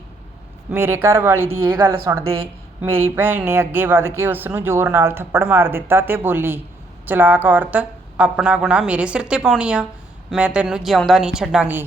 ਮੇਰੇ ਘਰਵਾਲੀ ਦੀ ਇਹ ਗੱਲ ਸੁਣਦੇ ਮੇਰੀ ਭੈਣ ਨੇ ਅੱਗੇ ਵਧ ਕੇ ਉਸ ਨੂੰ ਜ਼ੋਰ ਨਾਲ ਥੱਪੜ ਮਾਰ ਦਿੱਤਾ ਤੇ ਬੋਲੀ, ਚਲਾਕ ਔਰਤ ਆਪਣਾ ਗੁਨਾਹ ਮੇਰੇ ਸਿਰ ਤੇ ਪਾਉਣੀ ਆ। ਮੈਂ ਤੈਨੂੰ ਜਿਉਂਦਾ ਨਹੀਂ ਛੱਡਾਂਗੀ।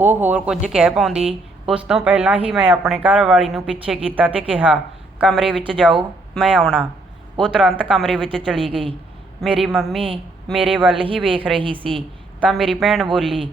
ਉਹ ਹੋਰ ਕੁਝ ਕਹਿ ਪਾਉਂਦੀ। ਉਸ ਤੋਂ ਪਹਿਲਾਂ ਹੀ ਮੈਂ ਆਪਣੇ ਘਰ ਵਾਲੀ ਨੂੰ ਪਿੱਛੇ ਕੀਤਾ ਤੇ ਕਿਹਾ, ਕਮਰੇ ਵਿੱਚ ਜਾਓ, ਮੈਂ ਆਉਣਾ। ਉਹ ਤੁਰੰਤ ਕਮਰੇ ਵਿੱਚ ਚਲੀ ਗਈ। ਮੇਰੀ ਮੰਮੀ ਮੇਰੇ ਵੱਲ ਹੀ ਵੇਖ ਰਹੀ ਸੀ, ਤਾਂ ਮੇਰੀ ਭੈਣ ਬੋਲੀ,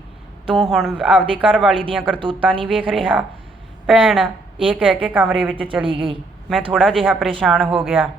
ਤੂੰ ਹੁਣ ਆਪਦੀ ਘਰ ਵਾਲੀ ਦੀਆਂ ਕਰਤੂਤਾਂ ਨਹੀਂ ਵੇਖ ਰਿਹਾ? ਭੈਣ ਇਹ ਕਹਿ ਕੇ ਕਮਰੇ ਵਿੱਚ ਚਲੀ ਗਈ। ਮੈਂ ਥੋੜਾ ਜਿਹਾ ਪਰੇਸ਼ਾਨ ਹੋ ਗਿਆ।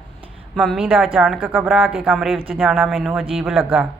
ਮੰਮੀ ਦਾ ਅਚਾਨਕ ਘਬਰਾ ਕੇ ਕਮਰੇ ਵਿੱਚ ਜਾਣਾ ਮੈਨੂੰ ਅਜੀਬ ਲੱਗਾ।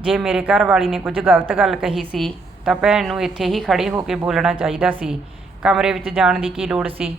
ਜੇ ਮੇਰੇ ਘਰ ਵਾਲੀ ਨੇ ਕੁਝ ਗਲਤ ਗੱਲ ਕਹੀ ਸੀ, ਤਾਂ ਭੈਣ ਨੂੰ ਇੱਥੇ ਹੀ ਖੜੇ ਹੋ ਕੇ ਬੋਲਣਾ ਚਾਹੀਦਾ ਸੀ। ਕਮਰੇ ਵਿੱਚ ਜਾਣ ਦੀ ਕੀ ਲੋੜ ਸੀ?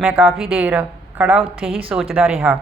ਮੈਂ ਕਾਫੀ ਦੇਰ ਖੜਾ ਉੱਥੇ ਹੀ ਸੋਚਦਾ ਰਿਹਾ।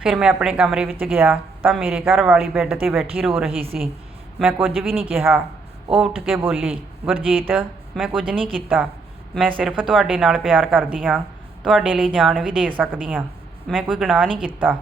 ਫਿਰ ਮੈਂ ਆਪਣੇ ਕਮਰੇ ਵਿੱਚ ਗਿਆ ਤਾਂ ਮੇਰੇ ਘਰ ਵਾਲੀ ਬੈੱਡ ਤੇ ਬੈਠੀ ਰੋ ਰਹੀ ਸੀ। ਮੈਂ ਕੁਝ ਵੀ ਨਹੀਂ ਕਿਹਾ। ਉਹ ਉੱਠ ਕੇ ਬੋਲੀ, ਗੁਰਜੀਤ, ਮੈਂ ਕੁਝ ਨਹੀਂ ਕੀਤਾ। ਮੈਂ ਸਿਰਫ ਤੁਹਾਡੇ ਨਾਲ ਪਿਆਰ ਕਰਦੀ ਹਾਂ। ਤੁਹਾਡੇ ਲਈ ਜਾਨ ਵੀ ਦੇ ਸਕਦੀ ਹਾਂ। ਮੈਂ ਕੋਈ ਗੁਨਾਹ ਨਹੀਂ ਕੀਤਾ।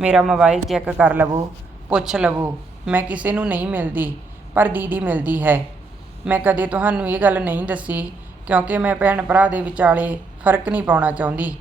ਮੇਰਾ ਮੋਬਾਈਲ ਚੈੱਕ ਕਰ ਲਵੋ, ਪੁੱਛ ਲਵੋ, ਮੈਂ ਕਿਸੇ ਨੂੰ ਨਹੀਂ ਮਿਲਦੀ, ਪਰ ਦੀਦੀ ਮਿਲਦੀ ਹੈ। ਮੈਂ ਕਦੇ ਤੁਹਾਨੂੰ ਇਹ ਗੱਲ ਨਹੀਂ ਦੱਸੀ, ਕਿਉਂਕਿ ਮੈਂ ਭੈਣ ਭਰਾ ਦੇ ਵਿਚਾਲੇ ਫ਼ਰਕ ਨਹੀਂ ਪਾਉਣਾ ਚਾਹੁੰਦੀ।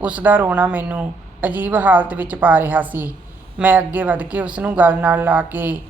ਉਸ ਦਾ ਰੋਣਾ ਮੈਨੂੰ ਅਜੀਬ ਹਾਲਤ ਵਿੱਚ ਪਾ ਰਿਹਾ ਸੀ। ਮੈਂ ਅੱਗੇ ਵੱਧ ਕੇ ਉਸ ਨੂੰ ਗਲ ਨਾਲ ਲਾ ਕੇ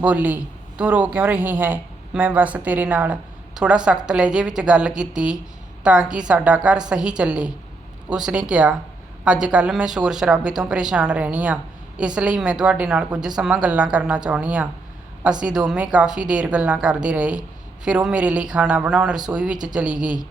ਬੋਲੀ, ਤੂੰ ਰੋ ਕਿਉਂ ਰਹੀ ਹੈ? ਮੈਂ ਬਸ ਤੇਰੇ ਨਾਲ ਥੋੜਾ ਸਖਤ ਲਹਿਜੇ ਵਿੱਚ ਗੱਲ ਕੀਤੀ ਤਾਂ ਕਿ ਸਾਡਾ ਘਰ ਸਹੀ ਚੱਲੇ। ਉਸਨੇ ਕਿਹਾ ਅੱਜ ਕੱਲ੍ਹ ਮੈਂ ਸ਼ੋਰ ਸ਼ਰਾਬੇ ਤੋਂ ਪਰੇਸ਼ਾਨ ਰਹਿਣੀ ਆ। ਇਸ ਲਈ ਮੈਂ ਤੁਹਾਡੇ ਨਾਲ ਕੁਝ ਸਮਾਂ ਗੱਲਾਂ ਕਰਨਾ ਚਾਹੁੰਦੀ ਆ। ਅਸੀਂ ਦੋਵੇਂ ਕਾਫੀ ਦੇਰ ਗੱਲਾਂ ਕਰਦੇ ਰਹੇ, ਫਿਰ ਉਹ ਮੇਰੇ ਲਈ ਖਾਣਾ ਬਣਾਉਣ ਰਸੋਈ ਵਿੱਚ ਚਲੀ ਗਈ।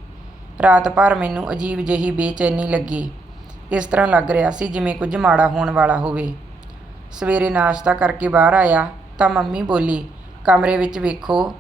ਰਾਤ ਭਰ ਮੈਨੂੰ ਅਜੀਬ ਜਿਹੀ ਬੇਚੈਨੀ ਲੱਗੀ। ਇਸ ਤਰ੍ਹਾਂ ਲੱਗ ਰਿਹਾ ਸੀ ਜਿਵੇਂ ਕੁਝ ਮਾੜਾ ਹੋਣ ਵਾਲਾ ਹੋਵੇ। ਸਵੇਰੇ ਨਾਸ਼ਤਾ ਕਰਕੇ ਬਾਹਰ ਆਇਆ ਤਾਂ ਮੰਮੀ ਬੋਲੀ, ਕਮਰੇ ਵਿੱਚ ਵੇਖੋ।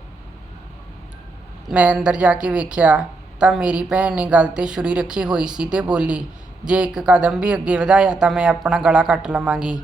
ਮੈਂ ਅੰਦਰ ਜਾ ਕੇ ਵੇਖਿਆ ਤਾਂ ਮੇਰੀ ਭੈਣ ਨੇ ਗੱਲ ਤੇ ਛੁਰੀ ਰੱਖੀ ਹੋਈ ਸੀ ਤੇ ਬੋਲੀ ਜੇ ਇੱਕ ਕਦਮ ਵੀ ਅੱਗੇ ਵਧਾਇਆ ਤਾਂ ਮੈਂ ਆਪਣਾ ਗਲਾ ਕੱਟ ਲਵਾਂਗੀ।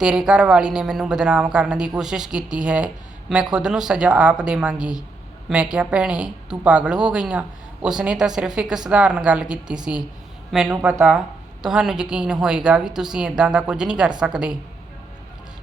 ਤੇਰੇ ਘਰ ਵਾਲੀ ਨੇ ਮੈਨੂੰ ਬਦਨਾਮ ਕਰਨ ਦੀ ਕੋਸ਼ਿਸ਼ ਕੀਤੀ ਹੈ। ਮੈਂ ਖੁਦ ਨੂੰ ਸਜ਼ਾ ਆਪ ਦੇਵਾਂਗੀ। ਮੈਂ ਕਿਹਾ, ਭੈਣੇ, ਤੂੰ ਪਾਗਲ ਹੋ ਗਈਆਂ। ਉਸਨੇ ਤਾਂ ਸਿਰਫ ਇੱਕ ਸਧਾਰਨ ਗੱਲ ਕੀਤੀ ਸੀ। ਮੈਨੂੰ ਪਤਾ, ਤੁਹਾਨੂੰ ਯਕੀਨ ਹੋਏਗਾ ਵੀ ਤੁਸੀਂ ਇਦਾਂ ਦਾ ਕੁਝ ਨਹੀਂ ਕਰ ਸਕਦੇ।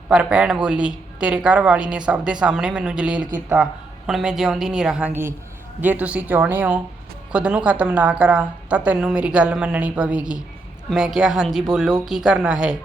ਪਰ ਭੈਣ ਬੋਲੀ, ਤੇਰੇ ਘਰ ਵਾਲੀ ਨੇ ਸਭ ਦੇ ਸਾਹਮਣੇ ਮੈਨੂੰ ਜਲੀਲ ਕੀਤਾ। ਹੁਣ ਮੈਂ ਜਿਉਂਦੀ ਨਹੀਂ ਰਹਾਂਗੀ। ਜੇ ਤੁਸੀਂ ਚਾਹੁੰਦੇ ਹੋ ਖੁਦ ਨੂੰ ਖਤਮ ਨਾ ਕਰਾਂ, ਤਾਂ ਤੈਨੂੰ ਮੇਰੀ ਗੱਲ ਮੰਨਣੀ ਪਵੇਗੀ। ਮੈਂ ਕਿਹਾ, ਹਾਂਜੀ, ਬੋਲੋ, ਕੀ ਕਰਨਾ ਹੈ?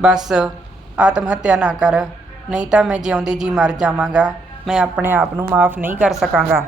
ਬਸ ਆਤਮ ਹੱਤਿਆ ਨਾ ਕਰ, ਨਹੀਂ ਤਾਂ ਮੈਂ ਜਿਉਂਦੇ ਜੀ ਮਰ ਜਾਵਾਂਗਾ। ਮੈਂ ਆਪਣੇ ਆਪ ਨੂੰ ਮਾਫ ਨਹੀਂ ਕਰ ਸਕਾਂਗਾ।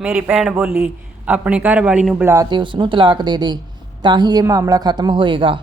ਮੇਰੀ ਭੈਣ ਬੋਲੀ, ਆਪਣੇ ਘਰ ਵਾਲੀ ਨੂੰ ਬੁਲਾ ਤੇ ਉਸ ਨੂੰ ਤਲਾਕ ਦੇ ਦੇ, ਤਾਂ ਹੀ ਇਹ ਮਾਮਲਾ ਖਤਮ ਹੋਏਗਾ।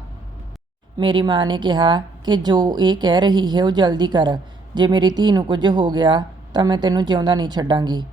ਮੇਰੀ ਮਾਂ ਨੇ ਕਿਹਾ ਕਿ ਜੋ ਇਹ ਕਹਿ ਰਹੀ ਹੈ, ਉਹ ਜਲਦੀ ਕਰ। ਜੇ ਮੇਰੀ ਧੀ ਨੂੰ ਕੁਝ ਹੋ ਗਿਆ, ਤਾਂ ਮੈਂ ਤੈਨੂੰ ਜਿਉਂਦਾ ਨਹੀਂ ਛੱਡਾਂਗੀ।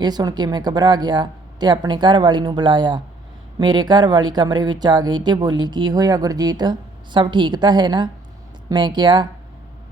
ਇਹ ਸੁਣ ਕੇ ਮੈਂ ਘਬਰਾ ਗਿਆ ਤੇ ਆਪਣੇ ਘਰ ਵਾਲੀ ਨੂੰ ਬੁਲਾਇਆ। ਮੇਰੇ ਘਰ ਵਾਲੀ ਕਮਰੇ ਵਿੱਚ ਆ ਗਈ ਤੇ ਬੋਲੀ, ਕੀ ਹੋਇਆ ਗੁਰਜੀਤ? ਸਭ ਠੀਕ ਤਾਂ ਹੈ ਨਾ? ਮੈਂ ਕਿਹਾ,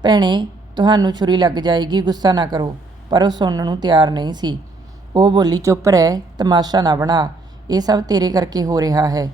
ਭੈਣੇ, ਤੁਹਾਨੂੰ ਛੁਰੀ ਲੱਗ ਜਾਏਗੀ, ਗੁੱਸਾ ਨਾ ਕਰੋ, ਪਰ ਉਹ ਸੁਣਨ ਨੂੰ ਤਿਆਰ ਨਹੀਂ ਸੀ। ਉਹ ਬੋਲੀ, ਚੁੱਪ ਰਹਿ, ਤਮਾਸ਼ਾ ਨਾ ਬਣਾ, ਇਹ ਸਭ ਤੇਰੇ ਕਰਕੇ ਹੋ ਰਿਹਾ ਹੈ।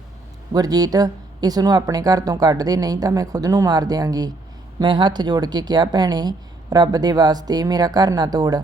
ਗੁਰਜੀਤ, ਇਸ ਨੂੰ ਆਪਣੇ ਘਰ ਤੋਂ ਕੱਢ ਦੇ, ਨਹੀਂ ਤਾਂ ਮੈਂ ਖੁਦ ਨੂੰ ਮਾਰ ਦਿਆਂਗੀ। ਮੈਂ ਹੱਥ ਜੋੜ ਕੇ ਕਿਹਾ, ਭੈਣੇ, ਰੱਬ ਦੇ ਵਾਸਤੇ ਮੇਰਾ ਘਰ ਨਾ ਤੋੜ,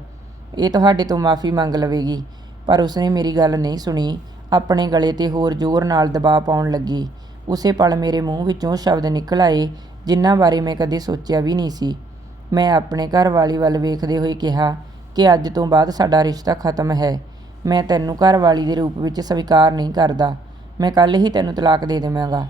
ਇਹ ਤੁਹਾਡੇ ਤੋਂ ਮਾਫੀ ਮੰਗ ਲਵੇਗੀ। ਪਰ ਉਸਨੇ ਮੇਰੀ ਗੱਲ ਨਹੀਂ ਸੁਣੀ। ਆਪਣੇ ਗਲੇ ਤੇ ਹੋਰ ਜ਼ੋਰ ਨਾਲ ਦਬਾਅ ਪਾਉਣ ਲੱਗੀ। ਉਸੇ ਪਲ ਮੇਰੇ ਮੂੰਹ ਵਿੱਚੋਂ ਸ਼ਬਦ ਨਿਕਲ ਆਏ, ਜਿਨ੍ਹਾਂ ਬਾਰੇ ਮੈਂ ਕਦੇ ਸੋਚਿਆ ਵੀ ਨਹੀਂ ਸੀ। ਮੈਂ ਆਪਣੇ ਘਰਵਾਲੀ ਵੱਲ ਵੇਖਦੇ ਹੋਏ ਕਿਹਾ ਕਿ ਅੱਜ ਤੋਂ ਬਾਅਦ ਸਾਡਾ ਰਿਸ਼ਤਾ ਖਤਮ ਹੈ। ਮੈਂ ਤੈਨੂੰ ਘਰਵਾਲੀ ਦੇ ਰੂਪ ਵਿੱਚ ਸਵੀਕਾਰ ਨਹੀਂ ਕਰਦਾ। ਮੈਂ ਕੱਲ੍ਹ ਹੀ ਤੈਨੂੰ ਤਲਾਕ ਦੇ ਦੇਵਾਂਗਾ।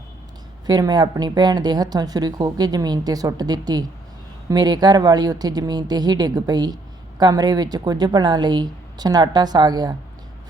ਫਿਰ ਮੈਂ ਆਪਣੀ ਭੈਣ ਦੇ ਹੱਥੋਂ ਛੁਰੀ ਖੋਹ ਕੇ ਜ਼ਮੀਨ ਤੇ ਸੁੱਟ ਦਿੱਤੀ। ਮੇਰੇ ਘਰਵਾਲੀ ਉੱਥੇ ਜ਼ਮੀਨ ਤੇ ਹੀ ਡਿੱਗ ਪਈ। ਕਮਰੇ ਵਿੱਚ ਕੁਝ ਪਲਾਂ ਲਈ ਛਨਾਟਾ ਛਾ ਗਿਆ।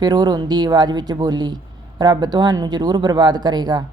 ਫਿਰ ਉਹ ਰੋਂਦੀ ਆਵਾਜ਼ ਵਿੱਚ ਬੋਲੀ, ਰੱਬ ਤੁਹਾਨੂੰ ਜ਼ਰੂਰ ਬਰਬਾਦ ਕਰੇਗਾ।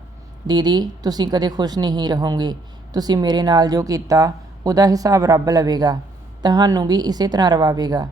ਦੀਦੀ, ਤੁਸੀਂ ਕਦੇ ਖੁਸ਼ ਨਹੀਂ ਰਹੋਗੇ। ਤੁਸੀਂ ਮੇਰੇ ਨਾਲ ਜੋ ਕੀਤਾ, ਉਹਦਾ ਹਿਸਾਬ ਰੱਬ ਲਵੇਗਾ। ਤੁਹਾਨੂੰ ਵੀ ਇਸੇ ਤਰ੍ਹਾਂ ਰਵਾਵੇਗਾ।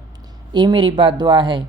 ਇਹ ਮੇਰੀ ਬਦਦੁਆ ਹੈ।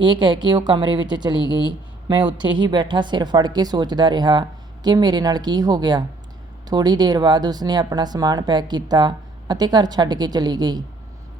ਇਹ ਕਹਿ ਕੇ ਉਹ ਕਮਰੇ ਵਿੱਚ ਚਲੀ ਗਈ। ਮੈਂ ਉੱਥੇ ਹੀ ਬੈਠਾ ਸਿਰ ਫੜ ਕੇ ਸੋਚਦਾ ਰਿਹਾ ਕਿ ਮੇਰੇ ਨਾਲ ਕੀ ਹੋ ਗਿਆ। ਥੋੜੀ ਦੇਰ ਬਾਅਦ ਉਸਨੇ ਆਪਣਾ ਸਮਾਨ ਪੈਕ ਕੀਤਾ ਅਤੇ ਘਰ ਛੱਡ ਕੇ ਚਲੀ ਗਈ।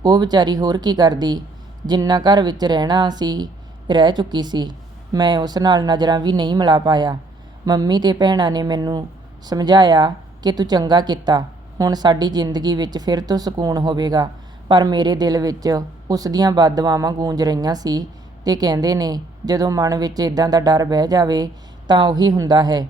ਉਹ ਵਿਚਾਰੀ ਹੋਰ ਕੀ ਕਰਦੀ? ਜਿੰਨਾ ਘਰ ਵਿੱਚ ਰਹਿਣਾ ਸੀ ਰਹਿ ਚੁੱਕੀ ਸੀ। ਮੈਂ ਉਸ ਨਾਲ ਨਜ਼ਰਾਂ ਵੀ ਨਹੀਂ ਮਿਲਾ ਪਾਇਆ। ਮੰਮੀ ਤੇ ਭੈਣਾਂ ਨੇ ਮੈਨੂੰ ਸਮਝਾਇਆ ਕਿ ਤੂੰ ਚੰਗਾ ਕੀਤਾ। ਹੁਣ ਸਾਡੀ ਜ਼ਿੰਦਗੀ ਵਿੱਚ ਫਿਰ ਤੋਂ ਸਕੂਨ ਹੋਵੇਗਾ। ਪਰ ਮੇਰੇ ਦਿਲ ਵਿੱਚ ਉਸ ਦੀਆਂ ਬਦਦੁਆਵਾਂ ਗੂੰਜ ਰਹੀਆਂ ਸੀ ਤੇ ਕਹਿੰਦੇ ਨੇ, ਜਦੋਂ ਮਨ ਵਿੱਚ ਇਦਾਂ ਦਾ ਡਰ ਬਹਿ ਜਾਵੇ ਤਾਂ ਉਹੀ ਹੁੰਦਾ ਹੈ।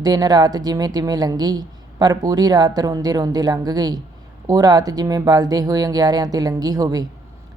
ਦਿਨ ਰਾਤ ਜਿਵੇਂ ਤਿਵੇਂ ਲੰਘੀ, ਪਰ ਪੂਰੀ ਰਾਤ ਰੋਂਦੇ ਰੋਂਦੇ ਲੰਘ ਗਈ। ਉਹ ਰਾਤ ਜਿਵੇਂ ਬਲਦੇ ਹੋਏ ਅੰਗਿਆਰਿਆਂ ਤੇ ਲੰਘੀ ਹੋਵੇ।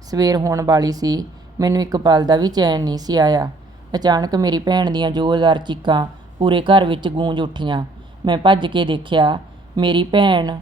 ਸਵੇਰ ਹੋਣ ਵਾਲੀ ਸੀ। ਮੈਨੂੰ ਇੱਕ ਪਲ ਦਾ ਵੀ ਚੈਨ ਨਹੀਂ ਸੀ ਆਇਆ। ਅਚਾਨਕ ਮੇਰੀ ਭੈਣ ਦੀਆਂ ਜ਼ੋਰਦਾਰ ਚੀਕਾਂ ਪੂਰੇ ਘਰ ਵਿੱਚ ਗੂੰਜ ਉੱਠੀਆਂ। ਮੈਂ ਭੱਜ ਕੇ ਦੇਖਿਆ, ਮੇਰੀ ਭੈਣ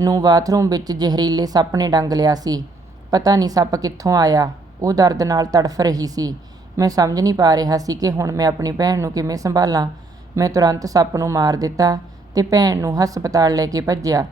ਨੂੰ ਬਾਥਰੂਮ ਵਿੱਚ ਜ਼ਹਿਰੀਲੇ ਸੱਪ ਨੇ ਡੰਗ ਲਿਆ ਸੀ। ਪਤਾ ਨਹੀਂ ਸੱਪ ਕਿੱਥੋਂ ਆਇਆ। ਉਹ ਦਰਦ ਨਾਲ ਤੜਫ ਰਹੀ ਸੀ। ਮੈਂ ਸਮਝ ਨਹੀਂ ਪਾ ਰਿਹਾ ਸੀ ਕਿ ਹੁਣ ਮੈਂ ਆਪਣੀ ਭੈਣ ਨੂੰ ਕਿਵੇਂ ਸੰਭਾਲਾਂ। ਮੈਂ ਤੁਰੰਤ ਸੱਪ ਨੂੰ ਮਾਰ ਦਿੱਤਾ ਤੇ ਭੈਣ ਨੂੰ ਹਸਪਤਾਲ ਲੈ ਕੇ ਭੱਜਿਆ।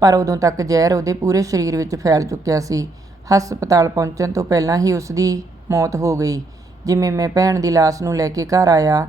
ਪਰ ਉਦੋਂ ਤੱਕ ਜ਼ਹਿਰ ਉਹਦੇ ਪੂਰੇ ਸਰੀਰ ਵਿੱਚ ਫੈਲ ਚੁੱਕਿਆ ਸੀ। ਹਸਪਤਾਲ ਪਹੁੰਚਣ ਤੋਂ ਪਹਿਲਾਂ ਹੀ ਉਸ ਦੀ ਮੌਤ ਹੋ ਗਈ। ਜਿਵੇਂ ਮੈਂ ਭੈਣ ਦੀ ਲਾਸ਼ ਨੂੰ ਲੈ ਕੇ ਘਰ ਆਇਆ,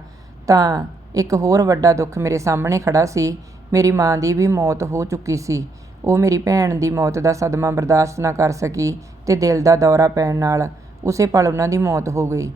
ਤਾਂ ਇੱਕ ਹੋਰ ਵੱਡਾ ਦੁੱਖ ਮੇਰੇ ਸਾਹਮਣੇ ਖੜਾ ਸੀ। ਮੇਰੀ ਮਾਂ ਦੀ ਵੀ ਮੌਤ ਹੋ ਚੁੱਕੀ ਸੀ। ਉਹ ਮੇਰੀ ਭੈਣ ਦੀ ਮੌਤ ਦਾ ਸਦਮਾ ਬਰਦਾਸ਼ਤ ਨਾ ਕਰ ਸਕੀ ਤੇ ਦਿਲ ਦਾ ਦੌਰਾ ਪੈਣ ਨਾਲ ਉਸੇ ਪਲ ਉਹਨਾਂ ਦੀ ਮੌਤ ਹੋ ਗਈ।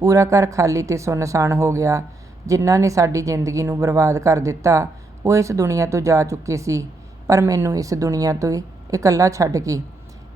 ਪੂਰਾ ਘਰ ਖਾਲੀ ਤੇ ਸੁੰਨਸਾਨ ਹੋ ਗਿਆ। ਜਿਨ੍ਹਾਂ ਨੇ ਸਾਡੀ ਜ਼ਿੰਦਗੀ ਨੂੰ ਬਰਬਾਦ ਕਰ ਦਿੱਤਾ, ਉਹ ਇਸ ਦੁਨੀਆ ਤੋਂ ਜਾ ਚੁੱਕੇ ਸੀ। ਪਰ ਮੈਨੂੰ ਇਸ ਦੁਨੀਆ ਤੋਂ ਇਕੱਲਾ ਛੱਡ ਕੇ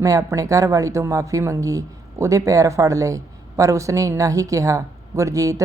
ਮੈਂ ਆਪਣੇ ਘਰਵਾਲੀ ਤੋਂ ਮਾਫੀ ਮੰਗੀ, ਉਹਦੇ ਪੈਰ ਫੜ ਲਏ, ਪਰ ਉਸਨੇ ਇੰਨਾ ਹੀ ਕਿਹਾ, ਗੁਰਜੀਤ,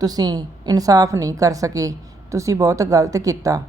ਤੁਸੀਂ ਇਨਸਾਫ ਨਹੀਂ ਕਰ ਸਕੇ, ਤੁਸੀਂ ਬਹੁਤ ਗਲਤ ਕੀਤਾ।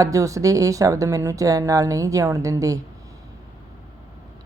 ਅੱਜ ਉਸਦੇ ਇਹ ਸ਼ਬਦ ਮੈਨੂੰ ਚੈਨ ਨਾਲ ਨਹੀਂ ਜਿਉਣ ਦਿੰਦੇ।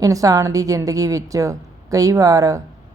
ਇਨਸਾਨ ਦੀ ਜ਼ਿੰਦਗੀ ਵਿੱਚ ਕਈ ਵਾਰ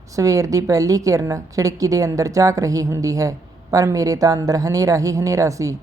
ਸਵੇਰ ਦੀ ਪਹਿਲੀ ਕਿਰਨ ਖਿੜਕੀ ਦੇ ਅੰਦਰ ਝਾਕ ਰਹੀ ਹੁੰਦੀ ਹੈ, ਪਰ ਮੇਰੇ ਤਾਂ ਅੰਦਰ ਹਨੇਰਾ ਹੀ ਹਨੇਰਾ ਸੀ।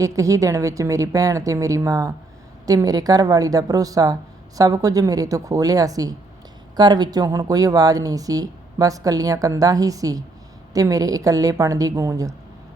ਇੱਕ ਹੀ ਦਿਨ ਵਿੱਚ ਮੇਰੀ ਭੈਣ ਤੇ ਮੇਰੀ ਮਾਂ ਤੇ ਮੇਰੇ ਘਰ ਵਾਲੀ ਦਾ ਭਰੋਸਾ ਸਭ ਕੁਝ ਮੇਰੇ ਤੋਂ ਖੋਹ ਲਿਆ ਸੀ। ਘਰ ਵਿੱਚੋਂ ਹੁਣ ਕੋਈ ਆਵਾਜ਼ ਨਹੀਂ ਸੀ, ਬਸ ਕੱਲੀਆਂ ਕੰਧਾਂ ਹੀ ਸੀ ਤੇ ਮੇਰੇ ਇਕੱਲੇਪਣ ਦੀ ਗੂੰਜ।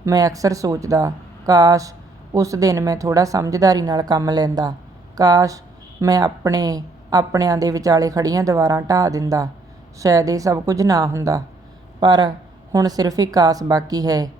ਮੈਂ ਅਕਸਰ ਸੋਚਦਾ, ਕਾਸ਼ ਉਸ ਦਿਨ ਮੈਂ ਥੋੜਾ ਸਮਝਦਾਰੀ ਨਾਲ ਕੰਮ ਲੈਂਦਾ। ਕਾਸ਼ ਮੈਂ ਆਪਣੇ, ਆਪਣਿਆਂ ਦੇ ਵਿਚਾਲੇ ਖੜੀਆਂ ਦੀਵਾਰਾਂ ਢਾਹ ਦਿੰਦਾ। ਸ਼ਾਇਦ ਇਹ ਸਭ ਕੁਝ ਨਾ ਹੁੰਦਾ। ਪਰ ਹੁਣ ਸਿਰਫ ਇੱਕ ਆਸ ਬਾਕੀ ਹੈ।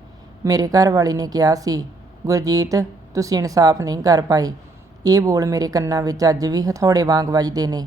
ਮੇਰੇ ਘਰ ਵਾਲੀ ਨੇ ਕਿਹਾ ਸੀ, ਗੁਰਜੀਤ, ਤੁਸੀਂ ਇਨਸਾਫ ਨਹੀਂ ਕਰ ਪਾਏ। ਇਹ ਬੋਲ ਮੇਰੇ ਕੰਨਾਂ ਵਿੱਚ ਅੱਜ ਵੀ ਹਥੌੜੇ ਵਾਂਗ ਵੱਜਦੇ ਨੇ।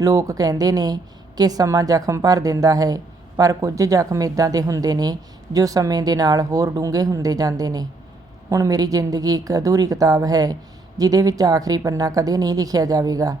ਲੋਕ ਕਹਿੰਦੇ ਨੇ ਕਿ ਸਮਾਂ ਜ਼ਖਮ ਭਰ ਦਿੰਦਾ ਹੈ, ਪਰ ਕੁਝ ਜ਼ਖਮ ਇਦਾਂ ਦੇ ਹੁੰਦੇ ਨੇ ਜੋ ਸਮੇਂ ਦੇ ਨਾਲ ਹੋਰ ਡੂੰਘੇ ਹੁੰਦੇ ਜਾਂਦੇ ਨੇ। ਹੁਣ ਮੇਰੀ ਜ਼ਿੰਦਗੀ ਇੱਕ ਅਧੂਰੀ ਕਿਤਾਬ ਹੈ, ਜਿਹਦੇ ਵਿੱਚ ਆਖਰੀ ਪੰਨਾ ਕਦੇ ਨਹੀਂ ਲਿਖਿਆ ਜਾਵੇਗਾ।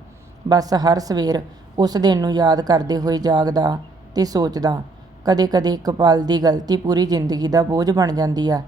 ਬਸ ਹਰ ਸਵੇਰ ਉਸ ਦਿਨ ਨੂੰ ਯਾਦ ਕਰਦੇ ਹੋਏ ਜਾਗਦਾ ਤੇ ਸੋਚਦਾ, ਕਦੇ-ਕਦੇ ਇੱਕ ਪਲ ਦੀ ਗਲਤੀ ਪੂਰੀ ਜ਼ਿੰਦਗੀ ਦਾ ਬੋਝ ਬਣ ਜਾਂਦੀ ਆ।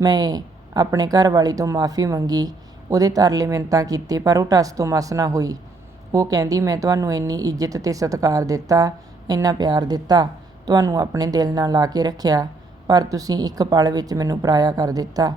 ਮੈਂ ਆਪਣੇ ਘਰ ਵਾਲੀ ਤੋਂ ਮਾਫੀ ਮੰਗੀ ਉਹਦੇ ਤਰਲੇ ਮਿੰਨਤਾਂ ਕੀਤੇ, ਪਰ ਉਹ ਟਸ ਤੋਂ ਮਸ ਨਾ ਹੋਈ। ਉਹ ਕਹਿੰਦੀ, ਮੈਂ ਤੁਹਾਨੂੰ ਇੰਨੀ ਇੱਜ਼ਤ ਤੇ ਸਤਿਕਾਰ ਦਿੱਤਾ, ਇੰਨਾ ਪਿਆਰ ਦਿੱਤਾ, ਤੁਹਾਨੂੰ ਆਪਣੇ ਦਿਲ ਨਾਲ ਲਾ ਕੇ ਰੱਖਿਆ, ਪਰ ਤੁਸੀਂ ਇੱਕ ਪਲ ਵਿੱਚ ਮੈਨੂੰ ਪਰਾਇਆ ਕਰ ਦਿੱਤਾ।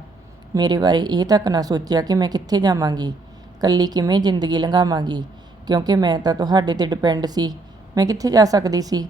ਮੇਰੇ ਬਾਰੇ ਇਹ ਤੱਕ ਨਾ ਸੋਚਿਆ ਕਿ ਮੈਂ ਕਿੱਥੇ ਜਾਵਾਂਗੀ, ਕੱਲੀ ਕਿਵੇਂ ਜ਼ਿੰਦਗੀ ਲੰਘਾਵਾਂਗੀ, ਕਿਉਂਕਿ ਮੈਂ ਤਾਂ ਤੁਹਾਡੇ ਤੇ ਡਿਪੈਂਡ ਸੀ। ਮੈਂ ਕਿੱਥੇ ਜਾ ਸਕਦੀ ਸੀ?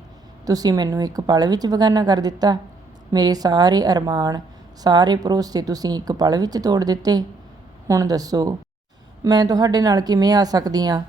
ਤੁਸੀਂ ਮੈਨੂੰ ਇੱਕ ਪਲ ਵਿੱਚ ਬੇਗਾਨਾ ਕਰ ਦਿੱਤਾ। ਮੇਰੇ ਸਾਰੇ ਅਰਮਾਨ, ਸਾਰੇ ਭਰੋਸੇ ਤੁਸੀਂ ਇੱਕ ਪਲ ਵਿੱਚ ਤੋੜ ਦਿੱਤੇ। ਹੁਣ ਦੱਸੋ, ਮੈਂ ਤੁਹਾਡੇ ਨਾਲ ਕਿਵੇਂ ਆ ਸਕਦੀ ਹਾਂ?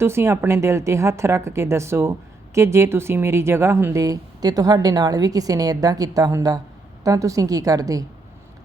ਤੁਸੀਂ ਆਪਣੇ ਦਿਲ ਤੇ ਹੱਥ ਰੱਖ ਕੇ ਦੱਸੋ ਕਿ ਜੇ ਤੁਸੀਂ ਮੇਰੀ ਜਗ੍ਹਾ ਹੁੰਦੇ ਤੇ ਤੁਹਾਡੇ ਨਾਲ ਵੀ ਕਿਸੇ ਨੇ ਇਦਾਂ ਕੀਤਾ ਹੁੰਦਾ, ਤਾਂ ਤੁਸੀਂ ਕੀ ਕਰਦੇ?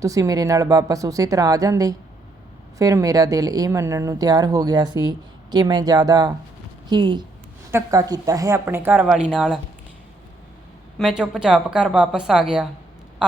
ਤੁਸੀਂ ਮੇਰੇ ਨਾਲ ਵਾਪਸ ਉਸੇ ਤਰ੍ਹਾਂ ਆ ਜਾਂਦੇ? ਫਿਰ ਮੇਰਾ ਦਿਲ ਇਹ ਮੰਨਣ ਨੂੰ ਤਿਆਰ ਹੋ ਗਿਆ ਸੀ ਕਿ ਮੈਂ ਜ਼ਿਆਦਾ ਹੀ ਧੱਕਾ ਕੀਤਾ ਹੈ ਆਪਣੇ ਘਰ ਵਾਲੀ ਨਾਲ। ਮੈਂ ਚੁੱਪਚਾਪ ਘਰ ਵਾਪਸ ਆ ਗਿਆ।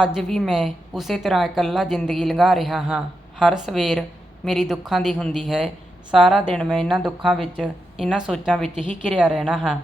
ਅੱਜ ਵੀ ਮੈਂ ਉਸੇ ਤਰ੍ਹਾਂ ਇਕੱਲਾ ਜ਼ਿੰਦਗੀ ਲੰਘਾ ਰਿਹਾ ਹਾਂ। ਹਰ ਸਵੇਰ ਮੇਰੀ ਦੁੱਖਾਂ ਦੀ ਹੁੰਦੀ ਹੈ। ਸਾਰਾ ਦਿਨ ਮੈਂ ਇਹਨਾਂ ਦੁੱਖਾਂ ਵਿੱਚ ਇਹਨਾਂ ਸੋਚਾਂ ਵਿੱਚ ਹੀ ਘਿਰਿਆ ਰਹਿਣਾ ਹਾਂ।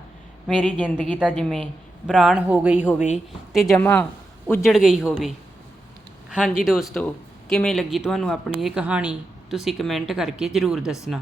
ਮੇਰੀ ਜ਼ਿੰਦਗੀ ਤਾਂ ਜਿਵੇਂ ਬਰਾਨ ਹੋ ਗਈ ਹੋਵੇ ਤੇ ਜਮਾ ਉੱਜੜ ਗਈ ਹੋਵੇ। ਹਾਂਜੀ ਦੋਸਤੋ, ਕਿਵੇਂ ਲੱਗੀ ਤੁਹਾਨੂੰ ਆਪਣੀ ਇਹ ਕਹਾਣੀ? ਤੁਸੀਂ ਕਮੈਂਟ ਕਰਕੇ ਜ਼ਰੂਰ ਦੱਸਣਾ।